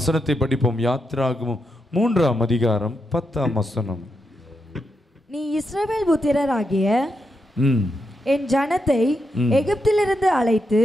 வசனத்தை படிப்போம். யாத்திராகமும் மூன்றாம் அதிகாரம் பத்தாம் வசனம். நீ இஸ்ரவேல் புத்திரராகிய என் ஜனத்தை எகிப்திலிருந்து அழைத்து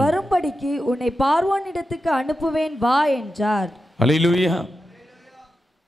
வரும்படிக்கு உன்னை பார்வோனிடத்துக்கு அனுப்புவேன் வா என்றார். அலையிலுயா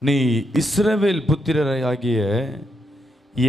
நீ இஸ்ரவேல் புத்திரராகிய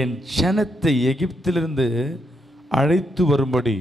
என் ஜனத்தை எகிப்திலிருந்து அழைத்து வரும்படி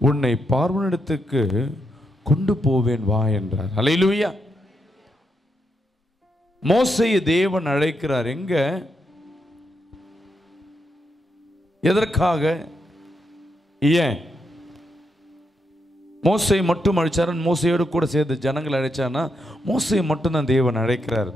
உன்னை பார்வனிடத்துக்கு கொண்டு போவேன் வா என்றார். அலையிலுயா மோசையை தேவன் அழைக்கிறார். எங்க? எதற்காக? ஏன்? மோசை மட்டும் அழைச்சாரன் மோசையோடு கூட சேர்ந்து ஜனங்களை அழைச்சானா மோசையை மட்டும்தான் தேவன் அழைக்கிறார்.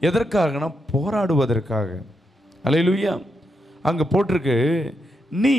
எதற்காகனா? போராடுவதற்காக. அலையிலுயா அங்கே போட்டிருக்கு நீ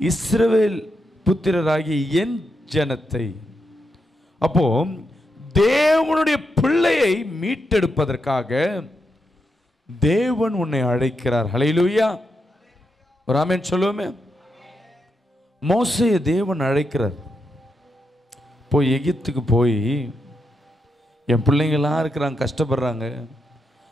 இஸ்ரவேல் புத்திரராகிய என் ஜனத்தை அப்போ தேவனுடைய பிள்ளையை மீட்டெடுப்பதற்காக தேவன் உன்னை அழைக்கிறார். ஹalleluya ராமேன் சொல்லுவோமே. மோசையை தேவன் அழைக்கிறார். போய் எகிப்துக்கு போய் என் பிள்ளைங்களாம் இருக்கிறாங்க கஷ்டப்படுறாங்க.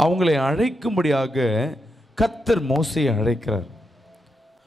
அவங்களை அழைக்கும்படியாக கத்தர் மோசையை அழைக்கிறார்.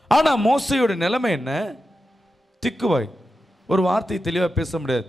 ஆனால் மோசையோட நிலைமை என்ன? திக்குவாய். ஒரு வார்த்தை தெளிவாக பேச முடியாது.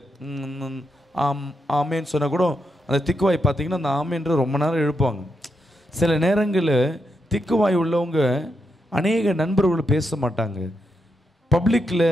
ஆம் ஆமேன்னு சொன்னால் கூட அந்த திக்குவாய் பார்த்தீங்கன்னா அந்த ஆமேன்ற ரொம்ப நேரம் எழுப்புவாங்க. சில நேரங்களில் திக்குவாய் உள்ளவங்க அநேக நண்பர்கள் பேச மாட்டாங்க. பப்ளிக்கில்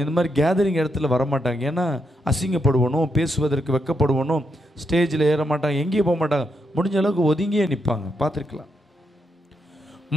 இந்த மாதிரி கேதரிங் இடத்துல வர மாட்டாங்க. ஏன்னா அசிங்கப்படுவனும் பேசுவதற்கு வெக்கப்படுவனும் ஸ்டேஜில் ஏற மாட்டாங்க எங்கேயும் போக மாட்டாங்க. முடிஞ்ச அளவுக்கு ஒதுங்கியே நிற்பாங்க பார்த்துருக்கலாம்.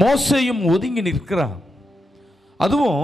மோசையும் ஒதுங்கி நிற்கிறான். அதுவும்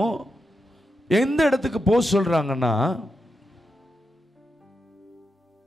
எந்த இடத்துக்கு போக சொல்றாங்கன்னா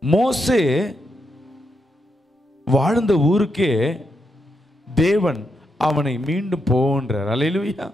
மோசே வாழ்ந்த ஊருக்கே தேவன் அவனை மீண்டும் போன்றார். அலையிலுயா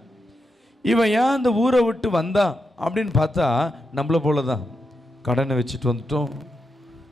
இவன் ஏன் அந்த ஊரை விட்டு வந்தான் அப்படின்னு பார்த்தா நம்மளை போல தான் கடனை வச்சுட்டு வந்துட்டோம்.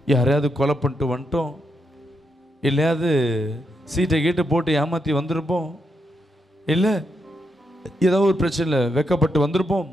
யாரையாவது கொலை பண்ணிட்டு வந்துட்டோம். இல்லையாவது சீட்டை கீட்டை போட்டு ஏமாற்றி வந்திருப்போம். இல்லை ஏதோ ஒரு பிரச்சனையில் வெக்கப்பட்டு வந்திருப்போம்.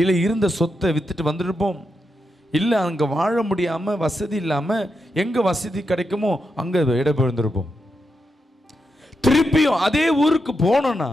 இல்லை இருந்த சொத்தை விற்றுட்டு வந்திருப்போம். இல்லை அங்கே வாழ முடியாமல் வசதி இல்லாமல் எங்கே வசதி கிடைக்குமோ அங்கே இடம்பெயர்ந்திருப்போம் திருப்பியும் அதே ஊருக்கு போனோன்னா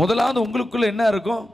முதலாவது உங்களுக்குள்ள என்ன இருக்கும்?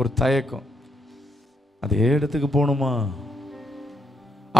ஒரு தயக்கம். அதே இடத்துக்கு போகணுமா?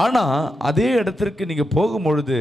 ஆனால் அதே இடத்திற்கு நீங்கள் போகும்பொழுது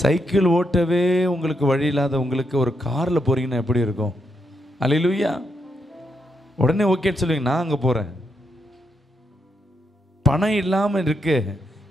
சைக்கிள் ஓட்டவே உங்களுக்கு வழி இல்லாத உங்களுக்கு ஒரு காரில் போகிறீங்கன்னா எப்படி இருக்கும்? அலையிலுயா உடனே ஓகேன்னு சொல்லுவீங்க நான் அங்கே போகிறேன் பணம் இல்லாமல் இருக்கு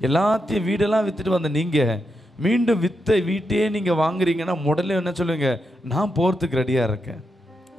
எல்லாத்தையும் வீடெல்லாம் விற்றுட்டு வந்த நீங்கள் மீண்டும் வித்த வீட்டையே நீங்கள் வாங்குறீங்கன்னா முதல்ல என்ன சொல்லுவீங்க? நான் போகிறதுக்கு ரெடியாக இருக்கேன்.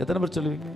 எத்தனை பேர் சொல்லுவீங்க?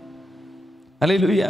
அலையிலுயா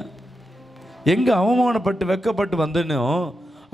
எங்கே அவமானப்பட்டு வெக்கப்பட்டு வந்தேனோ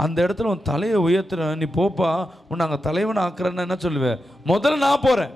அந்த இடத்துல உன் தலையை உயர்த்துற நீ போப்பா உன்னை அங்கே தலைவனை ஆக்குறேன்னு என்ன சொல்லுவேன்? முதல்ல நான் போகிறேன்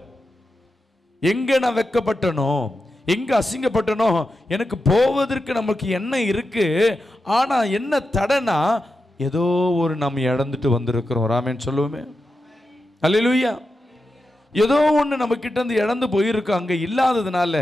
எங்கே நான் வெக்கப்பட்டனோ? எங்கே அசிங்கப்பட்டனோ? எனக்கு போவதற்கு நமக்கு என்ன இருக்கு? ஆனால் என்ன தடைனா ஏதோ ஒரு நம்ம இழந்துட்டு வந்திருக்கிறோம். ராமேன் சொல்லுவோமே. அல்லேலூயா ஏதோ ஒன்று நம்ம கிட்ட இருந்து இழந்து போயிருக்கோம் அங்கே இல்லாததுனால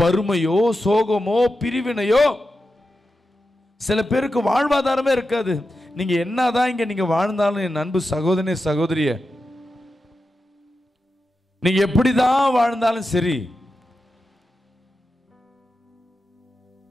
வறுமையோ சோகமோ பிரிவினையோ சில பேருக்கு வாழ்வாதாரமே இருக்காது. நீங்கள் என்ன தான் இங்கே நீங்கள் வாழ்ந்தாலும் என் அன்பு சகோதரனே சகோதரிய நீங்கள் எப்படி தான் வாழ்ந்தாலும் சரி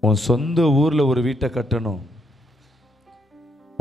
உன் சொந்த ஊரில் ஒரு வீட்டை கட்டணும்.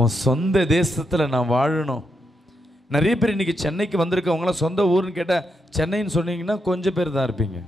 உன் சொந்த தேசத்தில் நான் வாழணும். நிறைய பேர் இன்னைக்கு சென்னைக்கு வந்திருக்கவங்களாம் சொந்த ஊர்னு கேட்டால் சென்னைன்னு சொன்னீங்கன்னா கொஞ்சம் பேர் தான் இருப்பீங்க.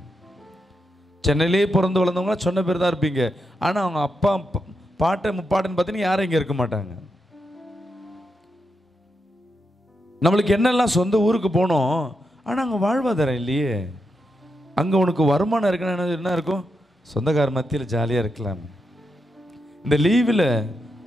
சென்னையிலே பிறந்து வளர்ந்தவங்களாம் சொன்ன பேர் தான் இருப்பீங்க. ஆனால் அவங்க அப்பா பாட்டை முப்பாட்டுன்னு பார்த்தீங்கன்னா யாரும் இங்கே இருக்க மாட்டாங்க. நம்மளுக்கு என்னெல்லாம் சொந்த ஊருக்கு போனோம் ஆனால் அங்கே வாழ்வாதாரம் இல்லையே. அங்கே உனக்கு வருமானம் இருக்குன்னா என்ன இருக்கும்? சொந்தக்கார மத்தியில் ஜாலியாக இருக்கலாம். இந்த லீவில்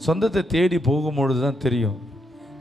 சொந்தத்தை தேடி போகும்பொழுது தான் தெரியும்.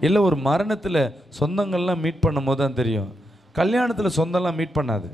இல்லை ஒரு மரணத்தில் சொந்தங்கள்லாம் மீட் பண்ணும்போது தான் தெரியும். கல்யாணத்தில் சொந்தம்லாம் மீட் பண்ணாது.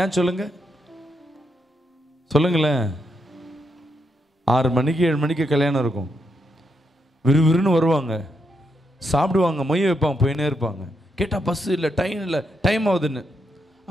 ஏன் சொல்லுங்கள் சொல்லுங்களேன். ஆறு மணிக்கு ஏழு மணிக்கு கல்யாணம் இருக்கும். விறுவிறுன்னு வருவாங்க. சாப்பிடுவாங்க மொய் வைப்பாங்க போயினே இருப்பாங்க. கேட்டால் பஸ்ஸு இல்லை டைம் இல்லை டைம் ஆகுதுன்னு.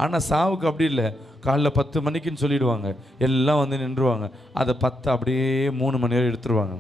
ஆனால் சாவுக்கு அப்படி இல்லை. காலைல பத்து மணிக்குன்னு சொல்லிடுவாங்க. எல்லாம் வந்து நின்றுவாங்க. அதை பத்து அப்படியே மூணு மணி நேரம் எடுத்துருவாங்க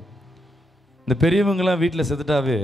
இந்த பெரியவங்களாம் வீட்டில் செத்துட்டாவே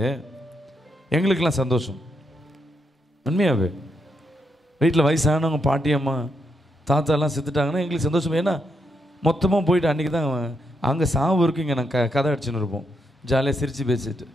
எங்களுக்கெல்லாம் சந்தோஷம். உண்மையாவே? வீட்டில் வயசானவங்க பாட்டியம்மா தாத்தாலாம் செத்துட்டாங்கன்னா எங்களுக்கு சந்தோஷம். ஏன்னா மொத்தமாக போயிட்டு அன்றைக்கி தான் அங்கே சாவு இருக்கு. இங்கே நாங்கள் க கதை அடிச்சுன்னு இருப்போம். ஜாலியாக சிரித்து பேசிட்டு.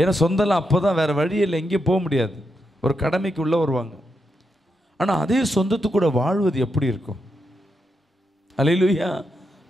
ஏன்னா சொந்தம்லாம் அப்போ தான் வேறு வழி இல்லை. எங்கேயும் போக முடியாது. ஒரு கடமைக்கு உள்ளே வருவாங்க. ஆனால் அதே சொந்தத்து கூட வாழ்வது எப்படி இருக்கும்? அலையிலுயா.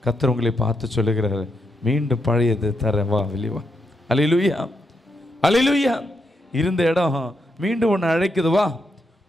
கத்தர் உங்களை பார்த்து சொல்லுகிறாரு மீண்டும் பழையது தர வா வெளிவா வா. அலையிலுயா. அலையிலுயா. இருந்த இடம் மீண்டும் உன்னை அழைக்குது வா.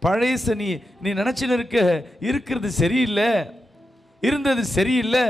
பழையச நீ நீ நினச்சின்னு இருக்க இருக்கிறது சரியில்லை. இருந்தது சரியில்லை.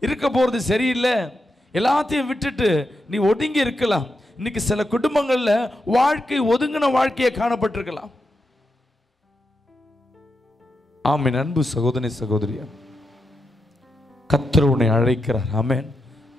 இருக்க போகிறது சரியில்லை. எல்லாத்தையும் விட்டுட்டு நீ ஒதுங்கி இருக்கலாம். இன்னைக்கு சில குடும்பங்களில் வாழ்க்கை ஒதுங்கின வாழ்க்கையை காணப்பட்டிருக்கலாம். ஆமீன் அன்பு சகோதரி சகோதரியா. கத்தர் உன்னை அழைக்கிறார். ஆமேன்.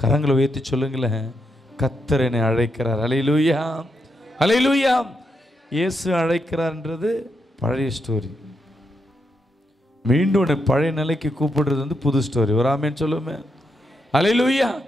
கரங்களை உயர்த்தி சொல்லுங்களேன். கத்தர் என்னை அழைக்கிறார். அலையிலூயா. அலையிலூயா. இயேசு அழைக்கிறார்ன்றது பழைய ஸ்டோரி மீண்டும் உன்னை பழைய நிலைக்கு கூப்பிடுறது வந்து புது ஸ்டோரி ஒரு ஆமேன் சொல்லுமே. அலையிலூயா.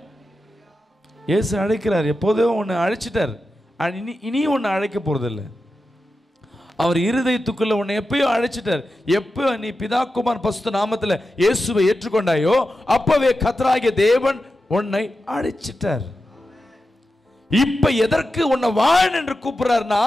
இயேசு அழைக்கிறார். எப்போதோ உன்னை அழைச்சிட்டார். அ- இனி இனியும் உன்னை அழைக்க போகிறதில்லை அவர் இருதயத்துக்குள்ள உன்னை எப்பயோ அழைச்சிட்டார். எப்போ நீ பிதாக்குமார் பசுத்த நாமத்தில் இயேசுவை ஏற்றுக்கொண்டாயோ அப்பவே கத்தராகிய தேவன் உன்னை அழைச்சிட்டார். இப்ப எதற்கு உன்னை வாழ் என்று கூப்பிடுறாருன்னா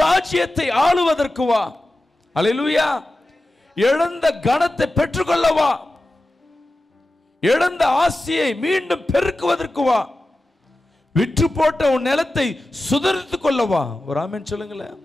ராஜ்யத்தை ஆளுவதற்கு வா. அல்லேலூயா இழந்த கணத்தை பெற்றுக்கொள்ள வா. இழந்த ஆசையை மீண்டும் பெருக்குவதற்கு வா. விற்று போட்ட உன் நிலத்தை சுதரித்துக் கொள்ளவா ஒரு ஆமென் சொல்லுங்களேன்.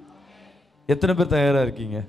எத்தனை பேர் தயாராக இருக்கீங்க?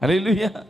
அலையிலுயா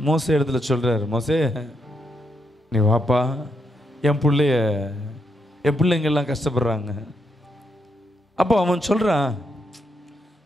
மோசே இடத்துல சொல்கிறார் மோசே நீ வாப்பா. என் பிள்ளைய என் பிள்ளைங்கள்லாம் கஷ்டப்படுறாங்க. அப்போ அவன் சொல்கிறான்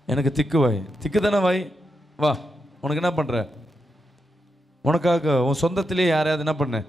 எனக்கு திக்கு வாய். திக்கு தானே வாய்? வா உனக்கு என்ன பண்ணுற உனக்காக உன் சொந்தத்திலே யாரையாவது என்ன பண்ண?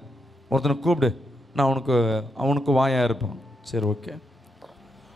ஒருத்தனை கூப்பிடு. நான் உனக்கு அவனுக்கு வாயாக இருப்பான். சரி ஓகே.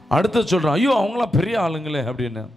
அடுத்து சொல்கிறான் ஐயோ அவங்களாம் பெரிய ஆளுங்களே அப்படின்னு.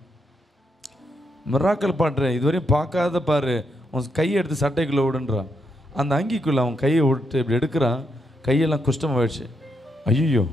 மிராக்கல் பண்ணுறேன் இதுவரையும் பார்க்காத பாரு. உன் கையை எடுத்து சட்டைக்குள்ளே விடுன்றான். அந்த அங்கிக்குள்ளே அவன் கையை விட்டு இப்படி எடுக்கிறான். கையெல்லாம் குஷ்டமாகிடுச்சு ஐயோ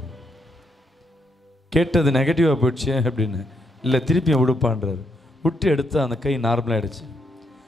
கேட்டது நெகட்டிவாக போயிடுச்சு அப்படின்னு. இல்லை திருப்பி விடுப்பான்றாரு விட்டு எடுத்து அந்த கை நார்மலாகிடுச்சு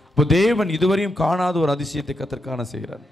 இப்போ தேவன் இதுவரையும் காணாத ஒரு அதிசயத்தை கத்திற்கான காண செய்கிறார்.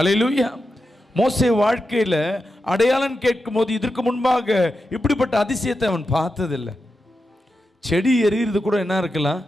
அலையிலூயா மோசை வாழ்க்கையில் அடையாளம் கேட்கும்போது இதற்கு முன்பாக இப்படிப்பட்ட அதிசயத்தை அவன் பார்த்ததில்லை. செடி எரியிறது கூட என்ன இருக்கலாம்?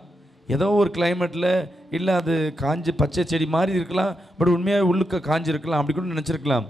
ஏதோ ஒரு கிளைமேட்டில் இல்லை அது காஞ்சி பச்சை செடி மாதிரி இருக்கலாம் பட் உண்மையாக உள்ளுக்க காஞ்சிருக்கலாம் அப்படி கூட நினச்சிருக்கலாம்.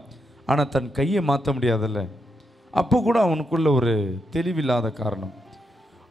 ஆனால் தன் கையை மாற்ற முடியாதுல்ல. அப்போ கூட அவனுக்குள்ள ஒரு தெளிவில்லாத காரணம்.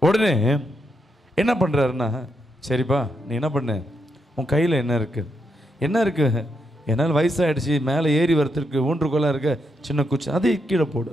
உடனே என்ன பண்ணுறாருன்னா சரிப்பா நீ என்ன பண்ணு? உன் கையில் என்ன இருக்குது என்ன இருக்குது என்னால் வயசாகிடுச்சு மேலே ஏறி வரத்துக்கு ஊன்றுகோலாக இருக்க சின்ன குச்சி அதை கீழே போடு.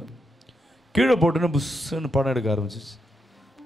கீழே போட்டுன்னு புஷ்ஷுன்னு படம் எடுக்க ஆரம்பிச்சிச்சு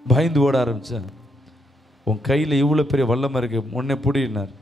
பயந்து ஓட ஆரம்பித்தேன் உன் கையில் இவ்வளோ பெரிய வல்லமை இருக்குது உன்னை பிடினார்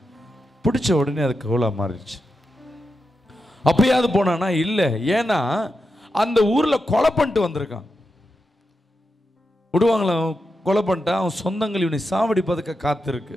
பிடிச்ச உடனே அது கோலாக மாறிடுச்சு. அப்பயாவது போனானா இல்லை ஏன்னா அந்த ஊரில் கொலை பண்ணிட்டு வந்திருக்கான். விடுவாங்களா கொலை பண்ணிட்டான் அவன் சொந்தங்கள் இவனை சாவடிப்பதற்கு காத்திருக்கு.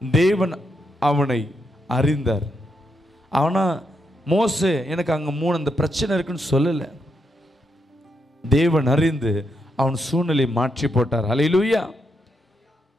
தேவன் அவனை அறிந்தார். அவனா மோசே எனக்கு அங்கே மூணு அந்த பிரச்சனை இருக்குன்னு சொல்லலை. தேவன் அறிந்து அவன் சூழ்நிலை மாற்றி போட்டார். அலையிலூயா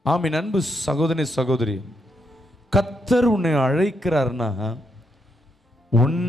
ஆமின். அன்பு சகோதரி சகோதரி. கத்தர் உன்னை அழைக்கிறார்னா உன்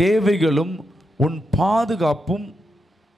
தேவைகளும் உன் பாதுகாப்பும்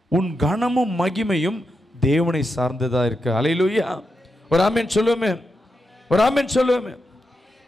உன் கனமும் மகிமையும் தேவனை சார்ந்ததாக இருக்கு. அலையிலூயா ஒரு ஆமீன் சொல்லுவோமே. ஒரு ஆமீன் சொல்லுவோமே.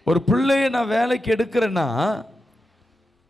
ஒரு பிள்ளையை நான் வேலைக்கு எடுக்கிறேன்னா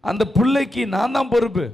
அந்த பிள்ளைக்கு நான் தான் பொறுப்பு.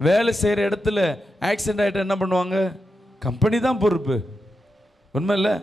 வேலை செய்கிற இடத்துல ஆக்சிடென்ட் ஆகிட்டு என்ன பண்ணுவாங்க? கம்பெனி தான் பொறுப்பு. உண்மை இல்லை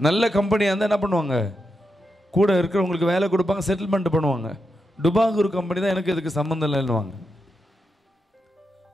நல்ல கம்பெனியாக இருந்தால் என்ன பண்ணுவாங்க? கூட இருக்கிறவங்களுக்கு வேலை கொடுப்பாங்க செட்டில்மெண்ட் பண்ணுவாங்க. டுபாங்கூர் கம்பெனி தான் எனக்கு இதுக்கு சம்மந்தம் இல்லைன்னுவாங்க.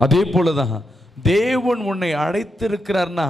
அதே போல தான் தேவன் உன்னை அழைத்திருக்கிறார்னா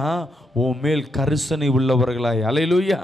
உன் மேல் கரிசனை உள்ளவர்களாய். அலையிலூயா.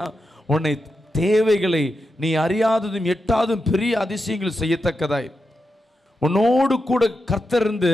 உன்னை தேவைகளை நீ அறியாததும் எட்டாதும் பெரிய அதிசயங்கள் செய்யத்தக்கதாய். உன்னோடு கூட கர்த்தருந்து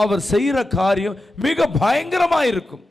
அவர் செய்கிற காரியம் மிக பயங்கரமாக இருக்கும்.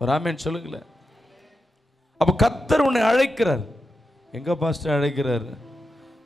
ராமேன் சொல்லுங்களேன். அப்போ கர்த்தர் உன்னை அழைக்கிறார். எங்கே பாஸ்டர் அழைக்கிறார்?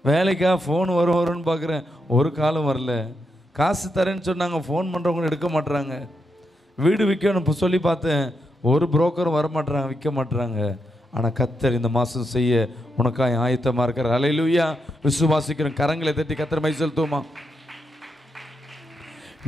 வேலைக்கா ஃபோன் வரும் வரும்னு பார்க்குறேன். ஒரு காலம் வரல. காசு தரேன்னு சொன்னாங்க ஃபோன் பண்ணுறவங்க எடுக்க மாட்டுறாங்க வீடு விற்கணும் இப்போ சொல்லி பார்த்தேன். ஒரு புரோக்கரும் வர மாட்டுறாங்க விற்க மாட்டுறாங்க ஆனால் கத்தர் இந்த மாதம் செய்ய உனக்காய் ஆயத்தமாக இருக்கிற அலையிலுயா விசுவாசிக்கிறோம். கரங்களை தட்டி கத்தர் மை செலுத்துவோமா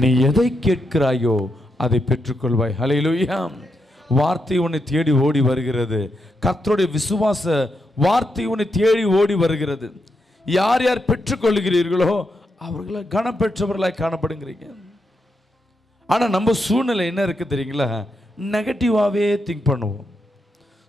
நீ எதை கேட்கிறாயோ அதை பெற்றுக்கொள்வாய். ஹலையிலுயா வார்த்தை உன்னை தேடி ஓடி வருகிறது. கர்த்தருடைய விசுவாச வார்த்தை உன்னை தேடி ஓடி வருகிறது. யார் யார் பெற்றுக்கொள்கிறீர்களோ அவர்களை கனப்பெற்றவர்களாய் காணப்படுங்கிறீங்க ஆனால் நம்ம சூழ்நிலை என்ன இருக்குது தெரியுங்களா? நெகட்டிவாகவே திங்க் பண்ணுவோம்.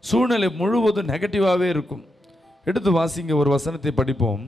சூழ்நிலை முழுவதும் நெகட்டிவாகவே இருக்கும். எடுத்து வாசிங்க ஒரு வசனத்தை படிப்போம்.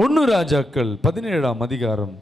ஒன்னு ராஜாக்கள் பதினேழாம் அதிகாரம்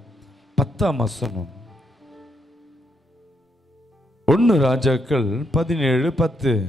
பத்தாம் வசனம். ஒன்னு ராஜாக்கள் பதினேழு பத்து.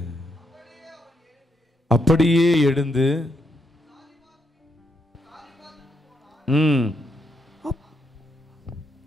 அப்படியே எழுந்து ம்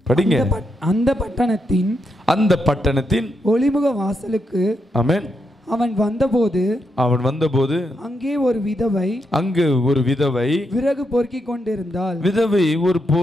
படிங்க. அந்த பட்- அந்த பட்டணத்தின் அந்த பட்டணத்தின் ஒளிமுக வாசலுக்கு ஆமென். அவன் வந்தபோது அவன் வந்தபோது அங்கே ஒரு விதவை அங்கு ஒரு விதவை விறகு பொறுக்கிக் கொண்டிருந்தாள். விதவை ஒரு பொ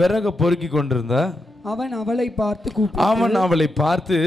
விறக பொறுக்கி கொண்டிருந்தா. அவன் அவளை பார்த்து கூப்பி அவன் அவளை பார்த்து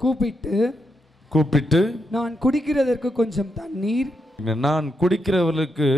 கூப்பிட்டு கூப்பிட்டு நான் குடிக்கிறதற்கு கொஞ்சம் தண்ணீர். நான் குடிக்கிறவர்களுக்கு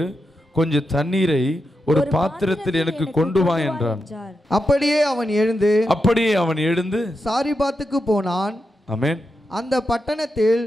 கொஞ்சம் தண்ணீரை ஒரு பாத்திரத்தில் எனக்கு கொண்டு வா என்றான். என்றார். அப்படியே அவன் எழுந்து அப்படியே அவன் எழுந்து சாரிபாத்துக்கு போனான். அமேன் அந்த பட்டணத்தில்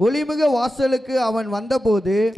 ஒளிமுக வாசலுக்கு அவன் வந்தபோது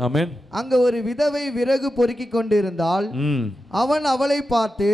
அங்க ஒரு விதவை விறகு பொறுக்கிக் கொண்டிருந்தாள். ம். அவன் அவளை பார்த்து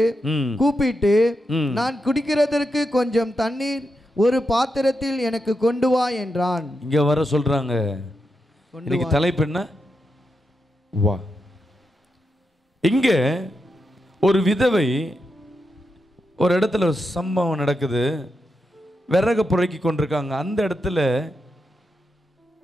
கூப்பிட்டு. நான் குடிக்கிறதற்கு கொஞ்சம் தண்ணீர் ஒரு பாத்திரத்தில் எனக்கு கொண்டு வா என்றான். இங்க வர சொல்றாங்க. இன்னைக்கு தலைப்பு என்ன? வா. இங்க ஒரு விதவை ஒரு இடத்துல சம்பவம் நடக்குது. விறகு புரைக்கி கொண்டிருக்காங்க. அந்த இடத்துல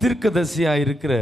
தீர்க்கதரிசியா இருக்கிற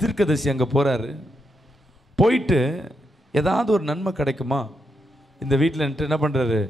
தீர்க்கதரிசி அங்கே போகிறாரு போயிட்டு ஏதாவது ஒரு நன்மை கிடைக்குமா? இந்த வீட்டில் என்ன பண்ணுறாரு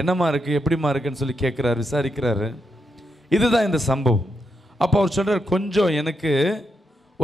என்னம்மா இருக்குது எப்படிம்மா இருக்குன்னு சொல்லி கேட்குறாரு விசாரிக்கிறாரு. இதுதான் இந்த சம்பவம். அப்போ அவர் சொல்கிறார் கொஞ்சம் எனக்கு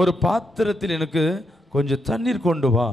ஒரு பாத்திரத்தில் எனக்கு கொஞ்சம் தண்ணீர் கொண்டு வா.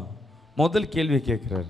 முதல் கேள்வி கேட்குறாரு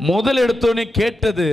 முதல் எடுத்தோடனே கேட்டது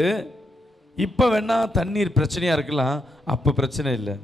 இப்போ வேணா தண்ணீர் பிரச்சனையாக இருக்கலாம் அப்போ பிரச்சனை இல்லை.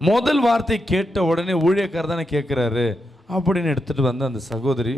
முதல் வார்த்தை கேட்ட உடனே ஊழியக்காரர் தானே கேட்குறாரு அப்படின்னு எடுத்துகிட்டு வந்த அந்த சகோதரி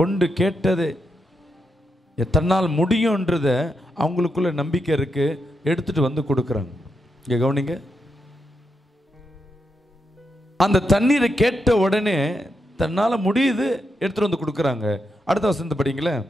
கொண்டு கேட்டது தன்னால் முடியுன்றத அவங்களுக்குள்ள நம்பிக்கை இருக்குது எடுத்துட்டு வந்து கொடுக்குறாங்க. இங்கே கவனிங்க. அந்த தண்ணீரை கேட்ட உடனே தன்னால் முடியுது எடுத்துகிட்டு வந்து கொடுக்குறாங்க. அடுத்த வசந்த படிங்களேன்.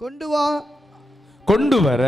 கொண்டு வா கொண்டு வர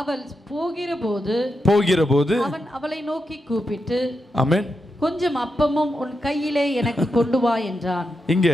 அவள் போகிற போது போகிற போது அவன் அவளை நோக்கி கூப்பிட்டு அமேன் கொஞ்சம் அப்பமும் உன் கையிலே எனக்கு கொண்டு வா என்றான். இங்க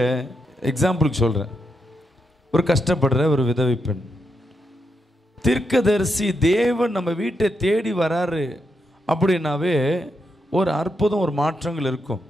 எக்ஸாம்பிளுக்கு சொல்றேன். ஒரு கஷ்டப்படுற ஒரு விதவை பெண். தீர்க்கதரிசி தேவன் நம்ம வீட்டை தேடி வராரு அப்படின்னாவே ஒரு அற்புதம் ஒரு மாற்றங்கள் இருக்கும்.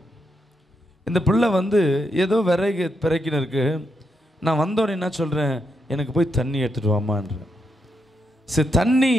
இந்த பிள்ளை வந்து ஏதோ விறகு பிறக்கின்னு இருக்கு. நான் வந்தோடனே என்ன சொல்கிறேன் எனக்கு போய் தண்ணி எடுத்துட்டு வாமான்றேன் சரி தண்ணி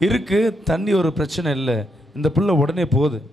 இருக்குது தண்ணி ஒரு பிரச்சனை இல்லை. இந்த பிள்ளை உடனே போகுது.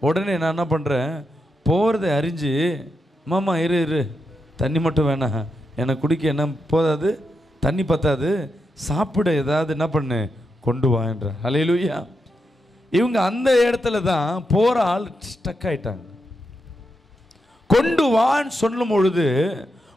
உடனே நான் என்ன பண்ணுறேன் போகிறத அறிஞ்சு மாமா இரு இரு. தண்ணி மட்டும் வேணாம். எனக்கு குடிக்க என்ன போதாது? தண்ணி பத்தாது. சாப்பிட ஏதாவது என்ன பண்ணு? கொண்டு வான்ற அலையிலுயா இவங்க அந்த இடத்துல தான் போகிற ஆள் ஸ்டக் ஆயிட்டாங்க. கொண்டு வான்னு சொல்லும் பொழுது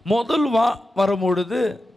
முதல் வா வரும் பொழுது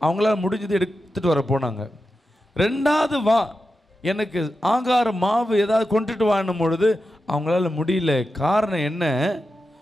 அவங்களால முடிஞ்சது எடுத்துட்டு வர போனாங்க. ரெண்டாவது வா எனக்கு ஆகார மாவு ஏதாவது கொண்டுட்டு வான்னும் பொழுது அவங்களால முடியல. காரணம் என்ன?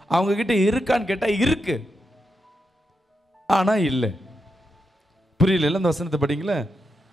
அவங்க கிட்ட இருக்கான்னு கேட்டால் இருக்கு. ஆனா இல்லை. புரியல அந்த வசனத்தை படிங்களே.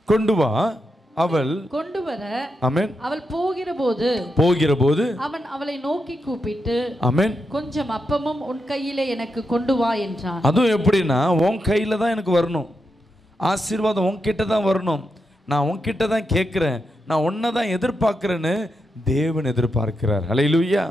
கொண்டு வா அவள் கொண்டு வர அமேன் அவள் போகிற போது போகிற போது அவன் அவளை நோக்கி கூப்பிட்டு அமேன் கொஞ்சம் அப்பமும் உன் கையிலே எனக்கு கொண்டு வா என்றான். அதுவும் எப்படின்னா உன் கையில் தான் எனக்கு வரணும். ஆசீர்வாதம் உன்கிட்ட தான் வரணும். நான் உன்கிட்ட தான் கேட்குறேன். நான் உன்னை தான் எதிர்பார்க்குறேன்னு தேவன் எதிர்பார்க்கிறார். அலையிலுயா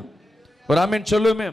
ஒரு ஆமீன் சொல்லுமே.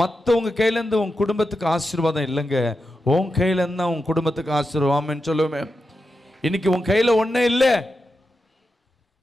மற்றவங்க கையிலேருந்து உன் குடும்பத்துக்கு ஆசீர்வாதம் இல்லைங்க. உன் கையிலேருந்து தான் உன் குடும்பத்துக்கு ஆசீர்வாதம். ஆமீன் சொல்லுமே. இன்னைக்கு உன் கையில் ஒன்றே இல்லை.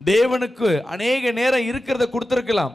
தேவனுக்கு அநேக நேரம் இருக்கிறத கொடுத்துருக்கலாம்.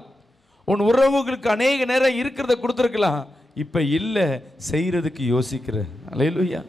உன் உறவுகளுக்கு அநேக நேரம் இருக்கிறத கொடுத்துருக்கலாம். இப்போ இல்லை செய்கிறதுக்கு யோசிக்கிற. அலையிலுயா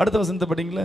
அடுத்த வசனத்தை படிங்களா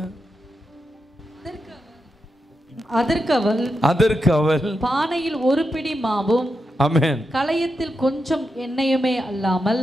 அதற்கு அவள் அதற்கு அவள் பானையில் ஒரு பிடி மாவும். அமேன் களையத்தில் கொஞ்சம் எண்ணெயுமே அல்லாமல்.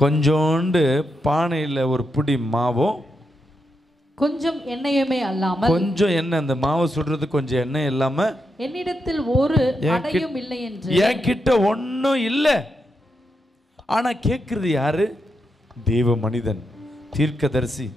கொஞ்சோண்டு பானையில் ஒரு பிடி மாவும். கொஞ்சம் எண்ணெயுமே அல்லாமல். கொஞ்சம் எண்ணெய் அந்த மாவை சுடுறது கொஞ்சம் எண்ணெய் இல்லாம. என்னிடத்தில் ஒரு அடையும் இல்லை என்று. என் கிட்ட ஒன்றும் இல்லை. ஆனா கேட்கறது யாரு? தெய்வ மனிதன் தீர்க்கதரிசி.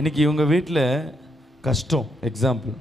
இன்றைக்கி இவங்க வீட்டில் கஷ்டம். எக்ஸாம்பிள்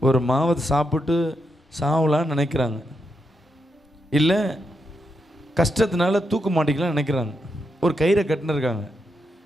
ஒரு மாவை சாப்பிட்டு சாவலான்னு நினைக்கிறாங்க. இல்லை கஷ்டத்தினால தூக்க மாட்டிக்கலாம்னு நினைக்கிறாங்க. ஒரு கயிறை கட்டினிருக்காங்க. இருக்காங்க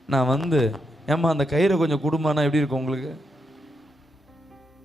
நான் வந்து ஏம்மா அந்த கயிறை கொஞ்சம் குடும்பம்னா எப்படி இருக்கும் உங்களுக்கு?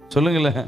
சொல்லுங்களேன்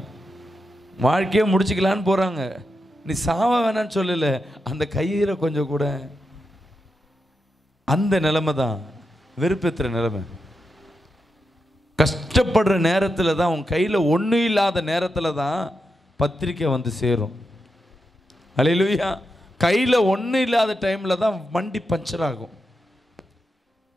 வாழ்க்கையே முடிச்சுக்கலான்னு போகிறாங்க நீ சாவ வேணான்னு சொல்லல அந்த கயிறை கொஞ்சம் கூட. அந்த நிலைமை தான் வெறுப்பேற்றுற நிலைமை. கஷ்டப்படுற நேரத்தில் தான் உன் கையில் ஒன்றும் இல்லாத நேரத்தில் தான் பத்திரிக்கை வந்து சேரும். அலையிலுயா. கையில் ஒன்றும் இல்லாத டைமில் தான் வண்டி பஞ்சர் ஆகும்.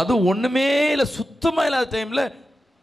அது ஒன்றுமே இல்லை சுத்தமாக இல்லாத டைமில்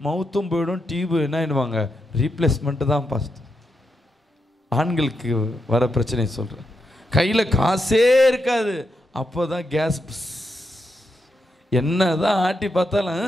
மவுத்தும் போயிடும் டியூபு என்ன ஆயிடுவாங்க? ரீப்ளேஸ்மெண்ட்டு தான் ஃபஸ்ட் ஆண்களுக்கு வர பிரச்சனையை சொல்கிறேன் கையில் காசே இருக்காது. அப்போ தான் கேஸ் என்ன தான் ஆட்டி பார்த்தாலும்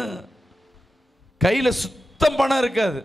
கையில் சுத்தம் பணம் இருக்காது.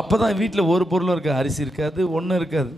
அப்போ தான் வீட்டில் ஒரு பொருளும் இருக்காது அரிசி இருக்காது ஒன்றும் இருக்காது.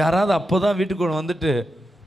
யாராவது அப்போ தான் வீட்டுக்கு வந்துட்டு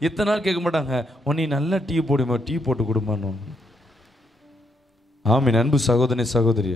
இத்தனை நாள் கேட்க மாட்டாங்க உன்னை நல்லா டீ போடுமா டீ போட்டு கொடுமான்னு. ஆமீன். அன்பு சகோதரி சகோதரி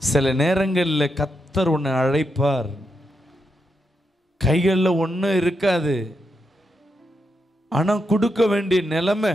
சில நேரங்களில் கத்தர் உன்னை அழைப்பார். கைகளில் ஒன்றும் இருக்காது. ஆனால் கொடுக்க வேண்டிய நிலைமை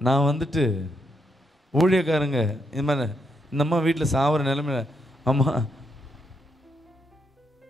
நான் வந்துட்டு ஊழியக்காரங்க இந்த மாதிரி இந்த அம்மா வீட்டில் சாவர நிலைமையில அம்மா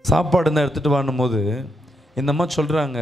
சாப்பாடு இருந்தால் எடுத்துகிட்டு வாணும் போது இந்த அம்மா சொல்கிறாங்க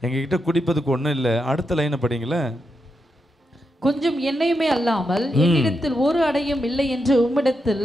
எங்ககிட்ட குடிப்பதுக்கு ஒன்றும் இல்லை அடுத்த லைனை படிங்களேன். கொஞ்சம் எண்ணெயுமே அல்லாமல் என்னிடத்தில் ஒரு அடையும் இல்லை என்று உம்மிடத்தில்.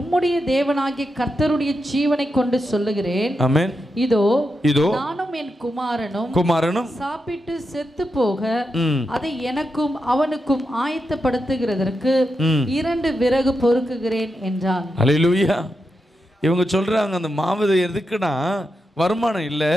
உம்முடைய தேவனாகிய கர்த்தருடைய ஜீவனை கொண்டு சொல்லுகிறேன். இதோ இதோ நானும் என் குமாரனும் குமாரனும் சாப்பிட்டு செத்து போக அதை எனக்கும் அவனுக்கும் ஆயத்தப்படுத்துகிறதற்கு. இரண்டு விறகு பொறுக்குகிறேன் என்றான். அலையிலூயா இவங்க சொல்கிறாங்க அந்த மாவு எதுக்குன்னா வருமானம் இல்லை.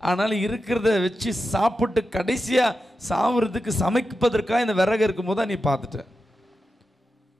ஆனால் இருக்கிறத வச்சு சாப்பிட்டு கடைசியாக சாவுறதுக்கு சமைப்பதற்காக இந்த விறகு இருக்கும்போது தான் நீ பார்த்துட்ட.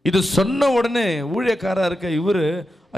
இது சொன்ன உடனே ஊழியக்காராக இருக்க இவர்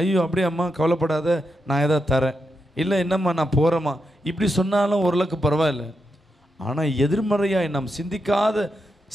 ஐயோ அப்படியே அம்மா கவலைப்படாத நான் ஏதாவது தரேன். இல்லை என்னம்மா நான் போகிறேம்மா இப்படி சொன்னாலும் ஓரளவுக்கு பரவாயில்ல. ஆனால் எதிர்மறையாக நாம் சிந்திக்காத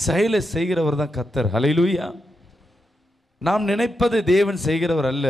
செயலை செய்கிறவர் தான் கத்தர் ஹலையிலூயா நாம் நினைப்பது தேவன் செய்கிறவர் அல்ல.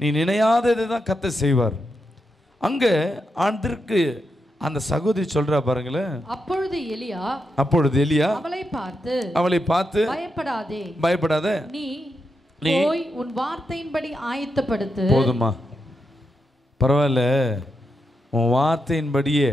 நீ நினையாததை தான் கத்தை செய்வார். அங்கே அதற்கு அந்த சகோதரி சொல்றா பாருங்களேன் அப்பொழுது எலியா அப்பொழுது எலியா அவளை பார்த்து அவளை பார்த்து பயப்படாதே பயப்படாத நீ நீ போய் உன் வார்த்தையின்படி ஆயத்தப்படுத்து. போதுமா பரவாயில்ல உன் வார்த்தையின்படியே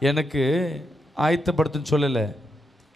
எனக்கு ஆயத்தப்படுத்துன்னு சொல்லலை.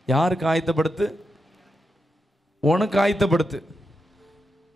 யாருக்கு ஆயத்தப்படுத்து? உனக்கு ஆயத்தப்படுத்து.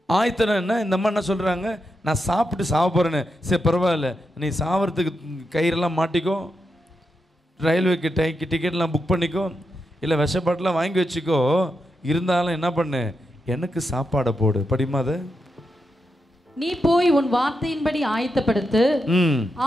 ஆயத்தனம் என்ன? இந்த அம்மா என்ன சொல்கிறாங்க நான் சாப்பிட்டு சாவ போகிறேன்னு சரி பரவாயில்ல. நீ சாவறதுக்கு கயிறெல்லாம் மாட்டிக்கோ. ரயில்வேக்கு டை டிக்கெட்லாம் புக் பண்ணிக்கோ. இல்லை விஷப்பாட்டெலாம் வாங்கி வச்சுக்கோ. இருந்தாலும் என்ன பண்ணு? எனக்கு சாப்பாடை போடு. படிமா அதை? நீ போய் உன் வார்த்தையின்படி ஆயத்தப்படுத்து.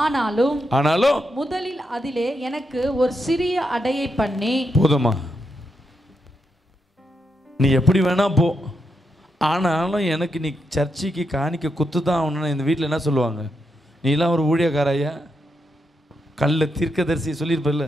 ஆனாலும் ஆனாலும் முதலில் அதிலே எனக்கு ஒரு சிறிய அடையை பண்ணி. போதுமா நீ எப்படி வேணா போ. ஆனாலும் எனக்கு நீ சர்ச்சைக்கு காணிக்க குத்து தான் ஆகணும்னு இந்த வீட்டில் என்ன சொல்லுவாங்க? நீலாம் ஒரு ஊழியக்காரையா கல்ல தீர்க்கதரிசி சொல்லியிருப்பில்ல?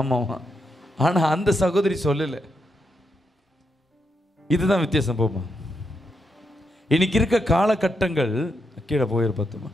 ஆமாம் ஆனால் அந்த சகோதரி சொல்லலை. இதுதான் வித்தியாசம் போமா இன்னைக்கு இருக்க காலகட்டங்கள் கீழே போயிரு பார்த்துமா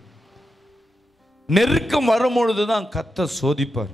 நெருக்கம் வரும்பொழுது தான் கத்த சோதிப்பார்.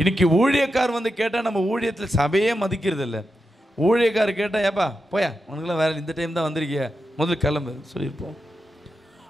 இன்னைக்கு ஊழியக்கார் வந்து கேட்டால் நம்ம ஊழியத்தில் சபையே மதிக்கிறது இல்லை ஊழியக்கார் கேட்டால் ஏப்பா போயா உனக்குலாம் வேற இந்த டைம் தான் வந்திருக்கிய. முதல்ல கிளம்பு சொல்லியிருப்போம்.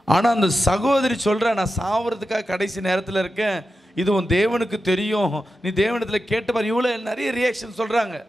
ஆனால் அந்த சகோதரி சொல்கிற நான் சாவறதுக்காக கடைசி நேரத்தில் இருக்கேன். இது உன் தேவனுக்கு தெரியும். நீ தேவனத்தில் கேட்டப்பார் இவ்வளோ நிறைய ரியாக்ஷன் சொல்கிறாங்க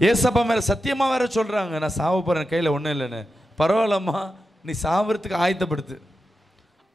ஏசப்பா மேலே சத்தியமாக வேற சொல்கிறாங்க நான் சாவ போகிறேன் கையில் ஒன்றும் இல்லைன்னு. பரவாயில்லம்மா நீ சாவறதுக்கு ஆயத்தப்படுத்து.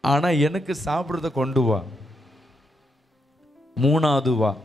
ஆனால் எனக்கு சாப்பிட்றத கொண்டு வா. மூணாவது வா.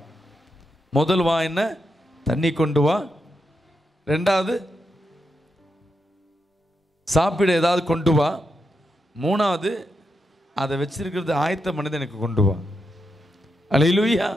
முதல் வா என்ன? தண்ணி கொண்டு வா. ரெண்டாவது சாப்பிட ஏதாவது கொண்டு வா. மூணாவது அதை வச்சிருக்கிறது ஆயத்த மனிதன் எனக்கு கொண்டு வா. அலையிலுயா.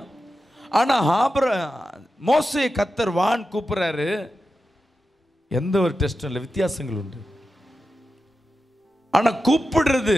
ஆனால் ஆபர மோசையை கத்தர் வான் கூப்பிட்றாரு. எந்த ஒரு டெஸ்டும் இல்லை வித்தியாசங்கள் உண்டு. ஆனால் கூப்பிடுறது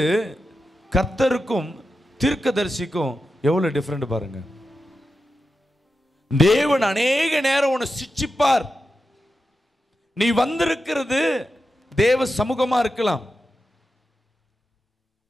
கத்தருக்கும் தீர்க்கதரிசிக்கும் எவ்வளோ டிஃப்ரெண்ட் பாருங்கள் தேவன் அநேக நேரம் உன்னை சிச்சிப்பார். நீ வந்திருக்கிறது தேவ சமூகமாக இருக்கலாம்.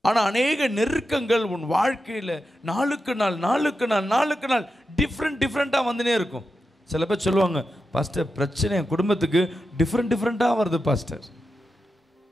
ஆனால் அநேக நெருக்கங்கள் உன் வாழ்க்கையில் நாளுக்கு நாள் நாளுக்கு நாள் நாளுக்கு நாள் டிஃப்ரெண்ட் டிஃப்ரெண்ட்டாக வந்துனே இருக்கும். சில பேர் சொல்லுவாங்க பாஸ்டர் பிரச்சனை என் குடும்பத்துக்கு டிஃப்ரெண்ட் டிஃப்ரெண்ட்டாக வருது பாஸ்டர்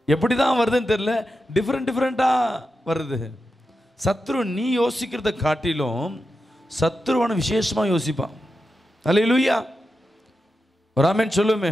எப்படி தான் வருதுன்னு தெரியல டிஃப்ரெண்ட் டிஃப்ரெண்ட்டாக வருது. சத்ரு நீ யோசிக்கிறத காட்டிலும் சத்ருவான விசேஷமாக யோசிப்பான். அல்லையிலுயா ஒரு ஆமேன் சொல்லுமே.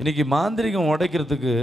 இன்னைக்கு மாந்திரிகம் உடைக்கிறதுக்கு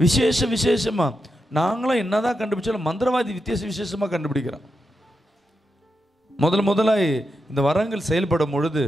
விசேஷ விசேஷமாக நாங்களும் என்னதான் கண்டுபிடிச்சாலும் மந்திரவாதி வித்தியாச விசேஷமாக கண்டுபிடிக்கிறோம். முதல் முதலாய் இந்த வரங்கள் செயல்படும் பொழுது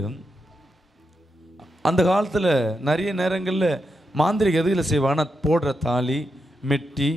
அந்த காலத்தில் நிறைய நேரங்களில் மாந்திரிகம் எதுல செய்வானா போடுற தாலி மெட்டி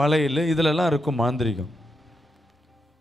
வளையல் இதிலெல்லாம் இருக்கும் மாந்திரிகம்.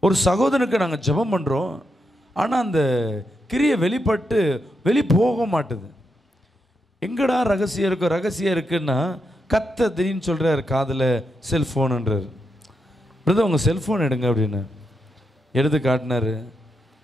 ஒரு சகோதரனுக்கு நாங்கள் ஜெபம் பண்ணுறோம் ஆனால் அந்த கிரியை வெளிப்பட்டு வெளி போக மாட்டுது. எங்கடா ரகசியம் இருக்கு ரகசியம் இருக்குன்னா கத்த திடீர்னு சொல்கிறார் காதில் செல்ஃபோனுன்றார் பிரதர் உங்கள் செல்ஃபோன் எடுங்க அப்படின்னு. எடுத்து காட்டினாரு.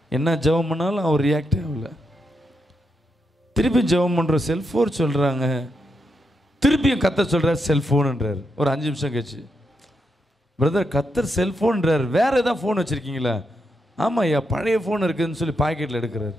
என்ன ஜெபம் பண்ணாலும் அவர் ரியாக்டே ஆகல. திருப்பி ஜெபம் பண்ணுற செல்ஃபோன் சொல்கிறாங்க திருப்பியும் கத்த சொல்கிறார் செல்ஃபோனுன்றார் ஒரு அஞ்சு நிமிஷம் கழிச்சு. பிரதர் கத்தர் செல்ஃபோன்றார் வேறு எதாவது ஃபோன் வச்சுருக்கீங்களா? ஆமாம் ஐயா பழைய ஃபோன் இருக்குதுன்னு சொல்லி பாக்கெட்டில் எடுக்கிறார்.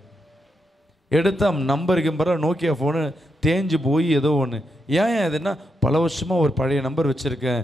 எடுத்தால் நம்பர் கம்பராக நோக்கியா ஃபோனு தேஞ்சு போய் ஏதோ ஒன்று ஏன் அது இதுன்னா பல வருஷமாக ஒரு பழைய நம்பர் வச்சுருக்கேன்.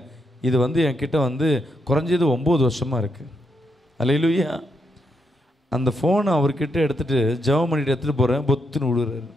இது வந்து என்கிட்ட வந்து குறைஞ்சது ஒம்பது வருஷமாக இருக்குது அலையிலுயா அந்த ஃபோனை அவர்கிட்ட எடுத்துகிட்டு ஜெபம் பண்ணிட்டு எடுத்துகிட்டு போகிறேன் பொத்துன்னு விடுறாரு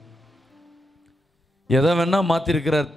எதை வேணால் மாற்றிருக்கிறார்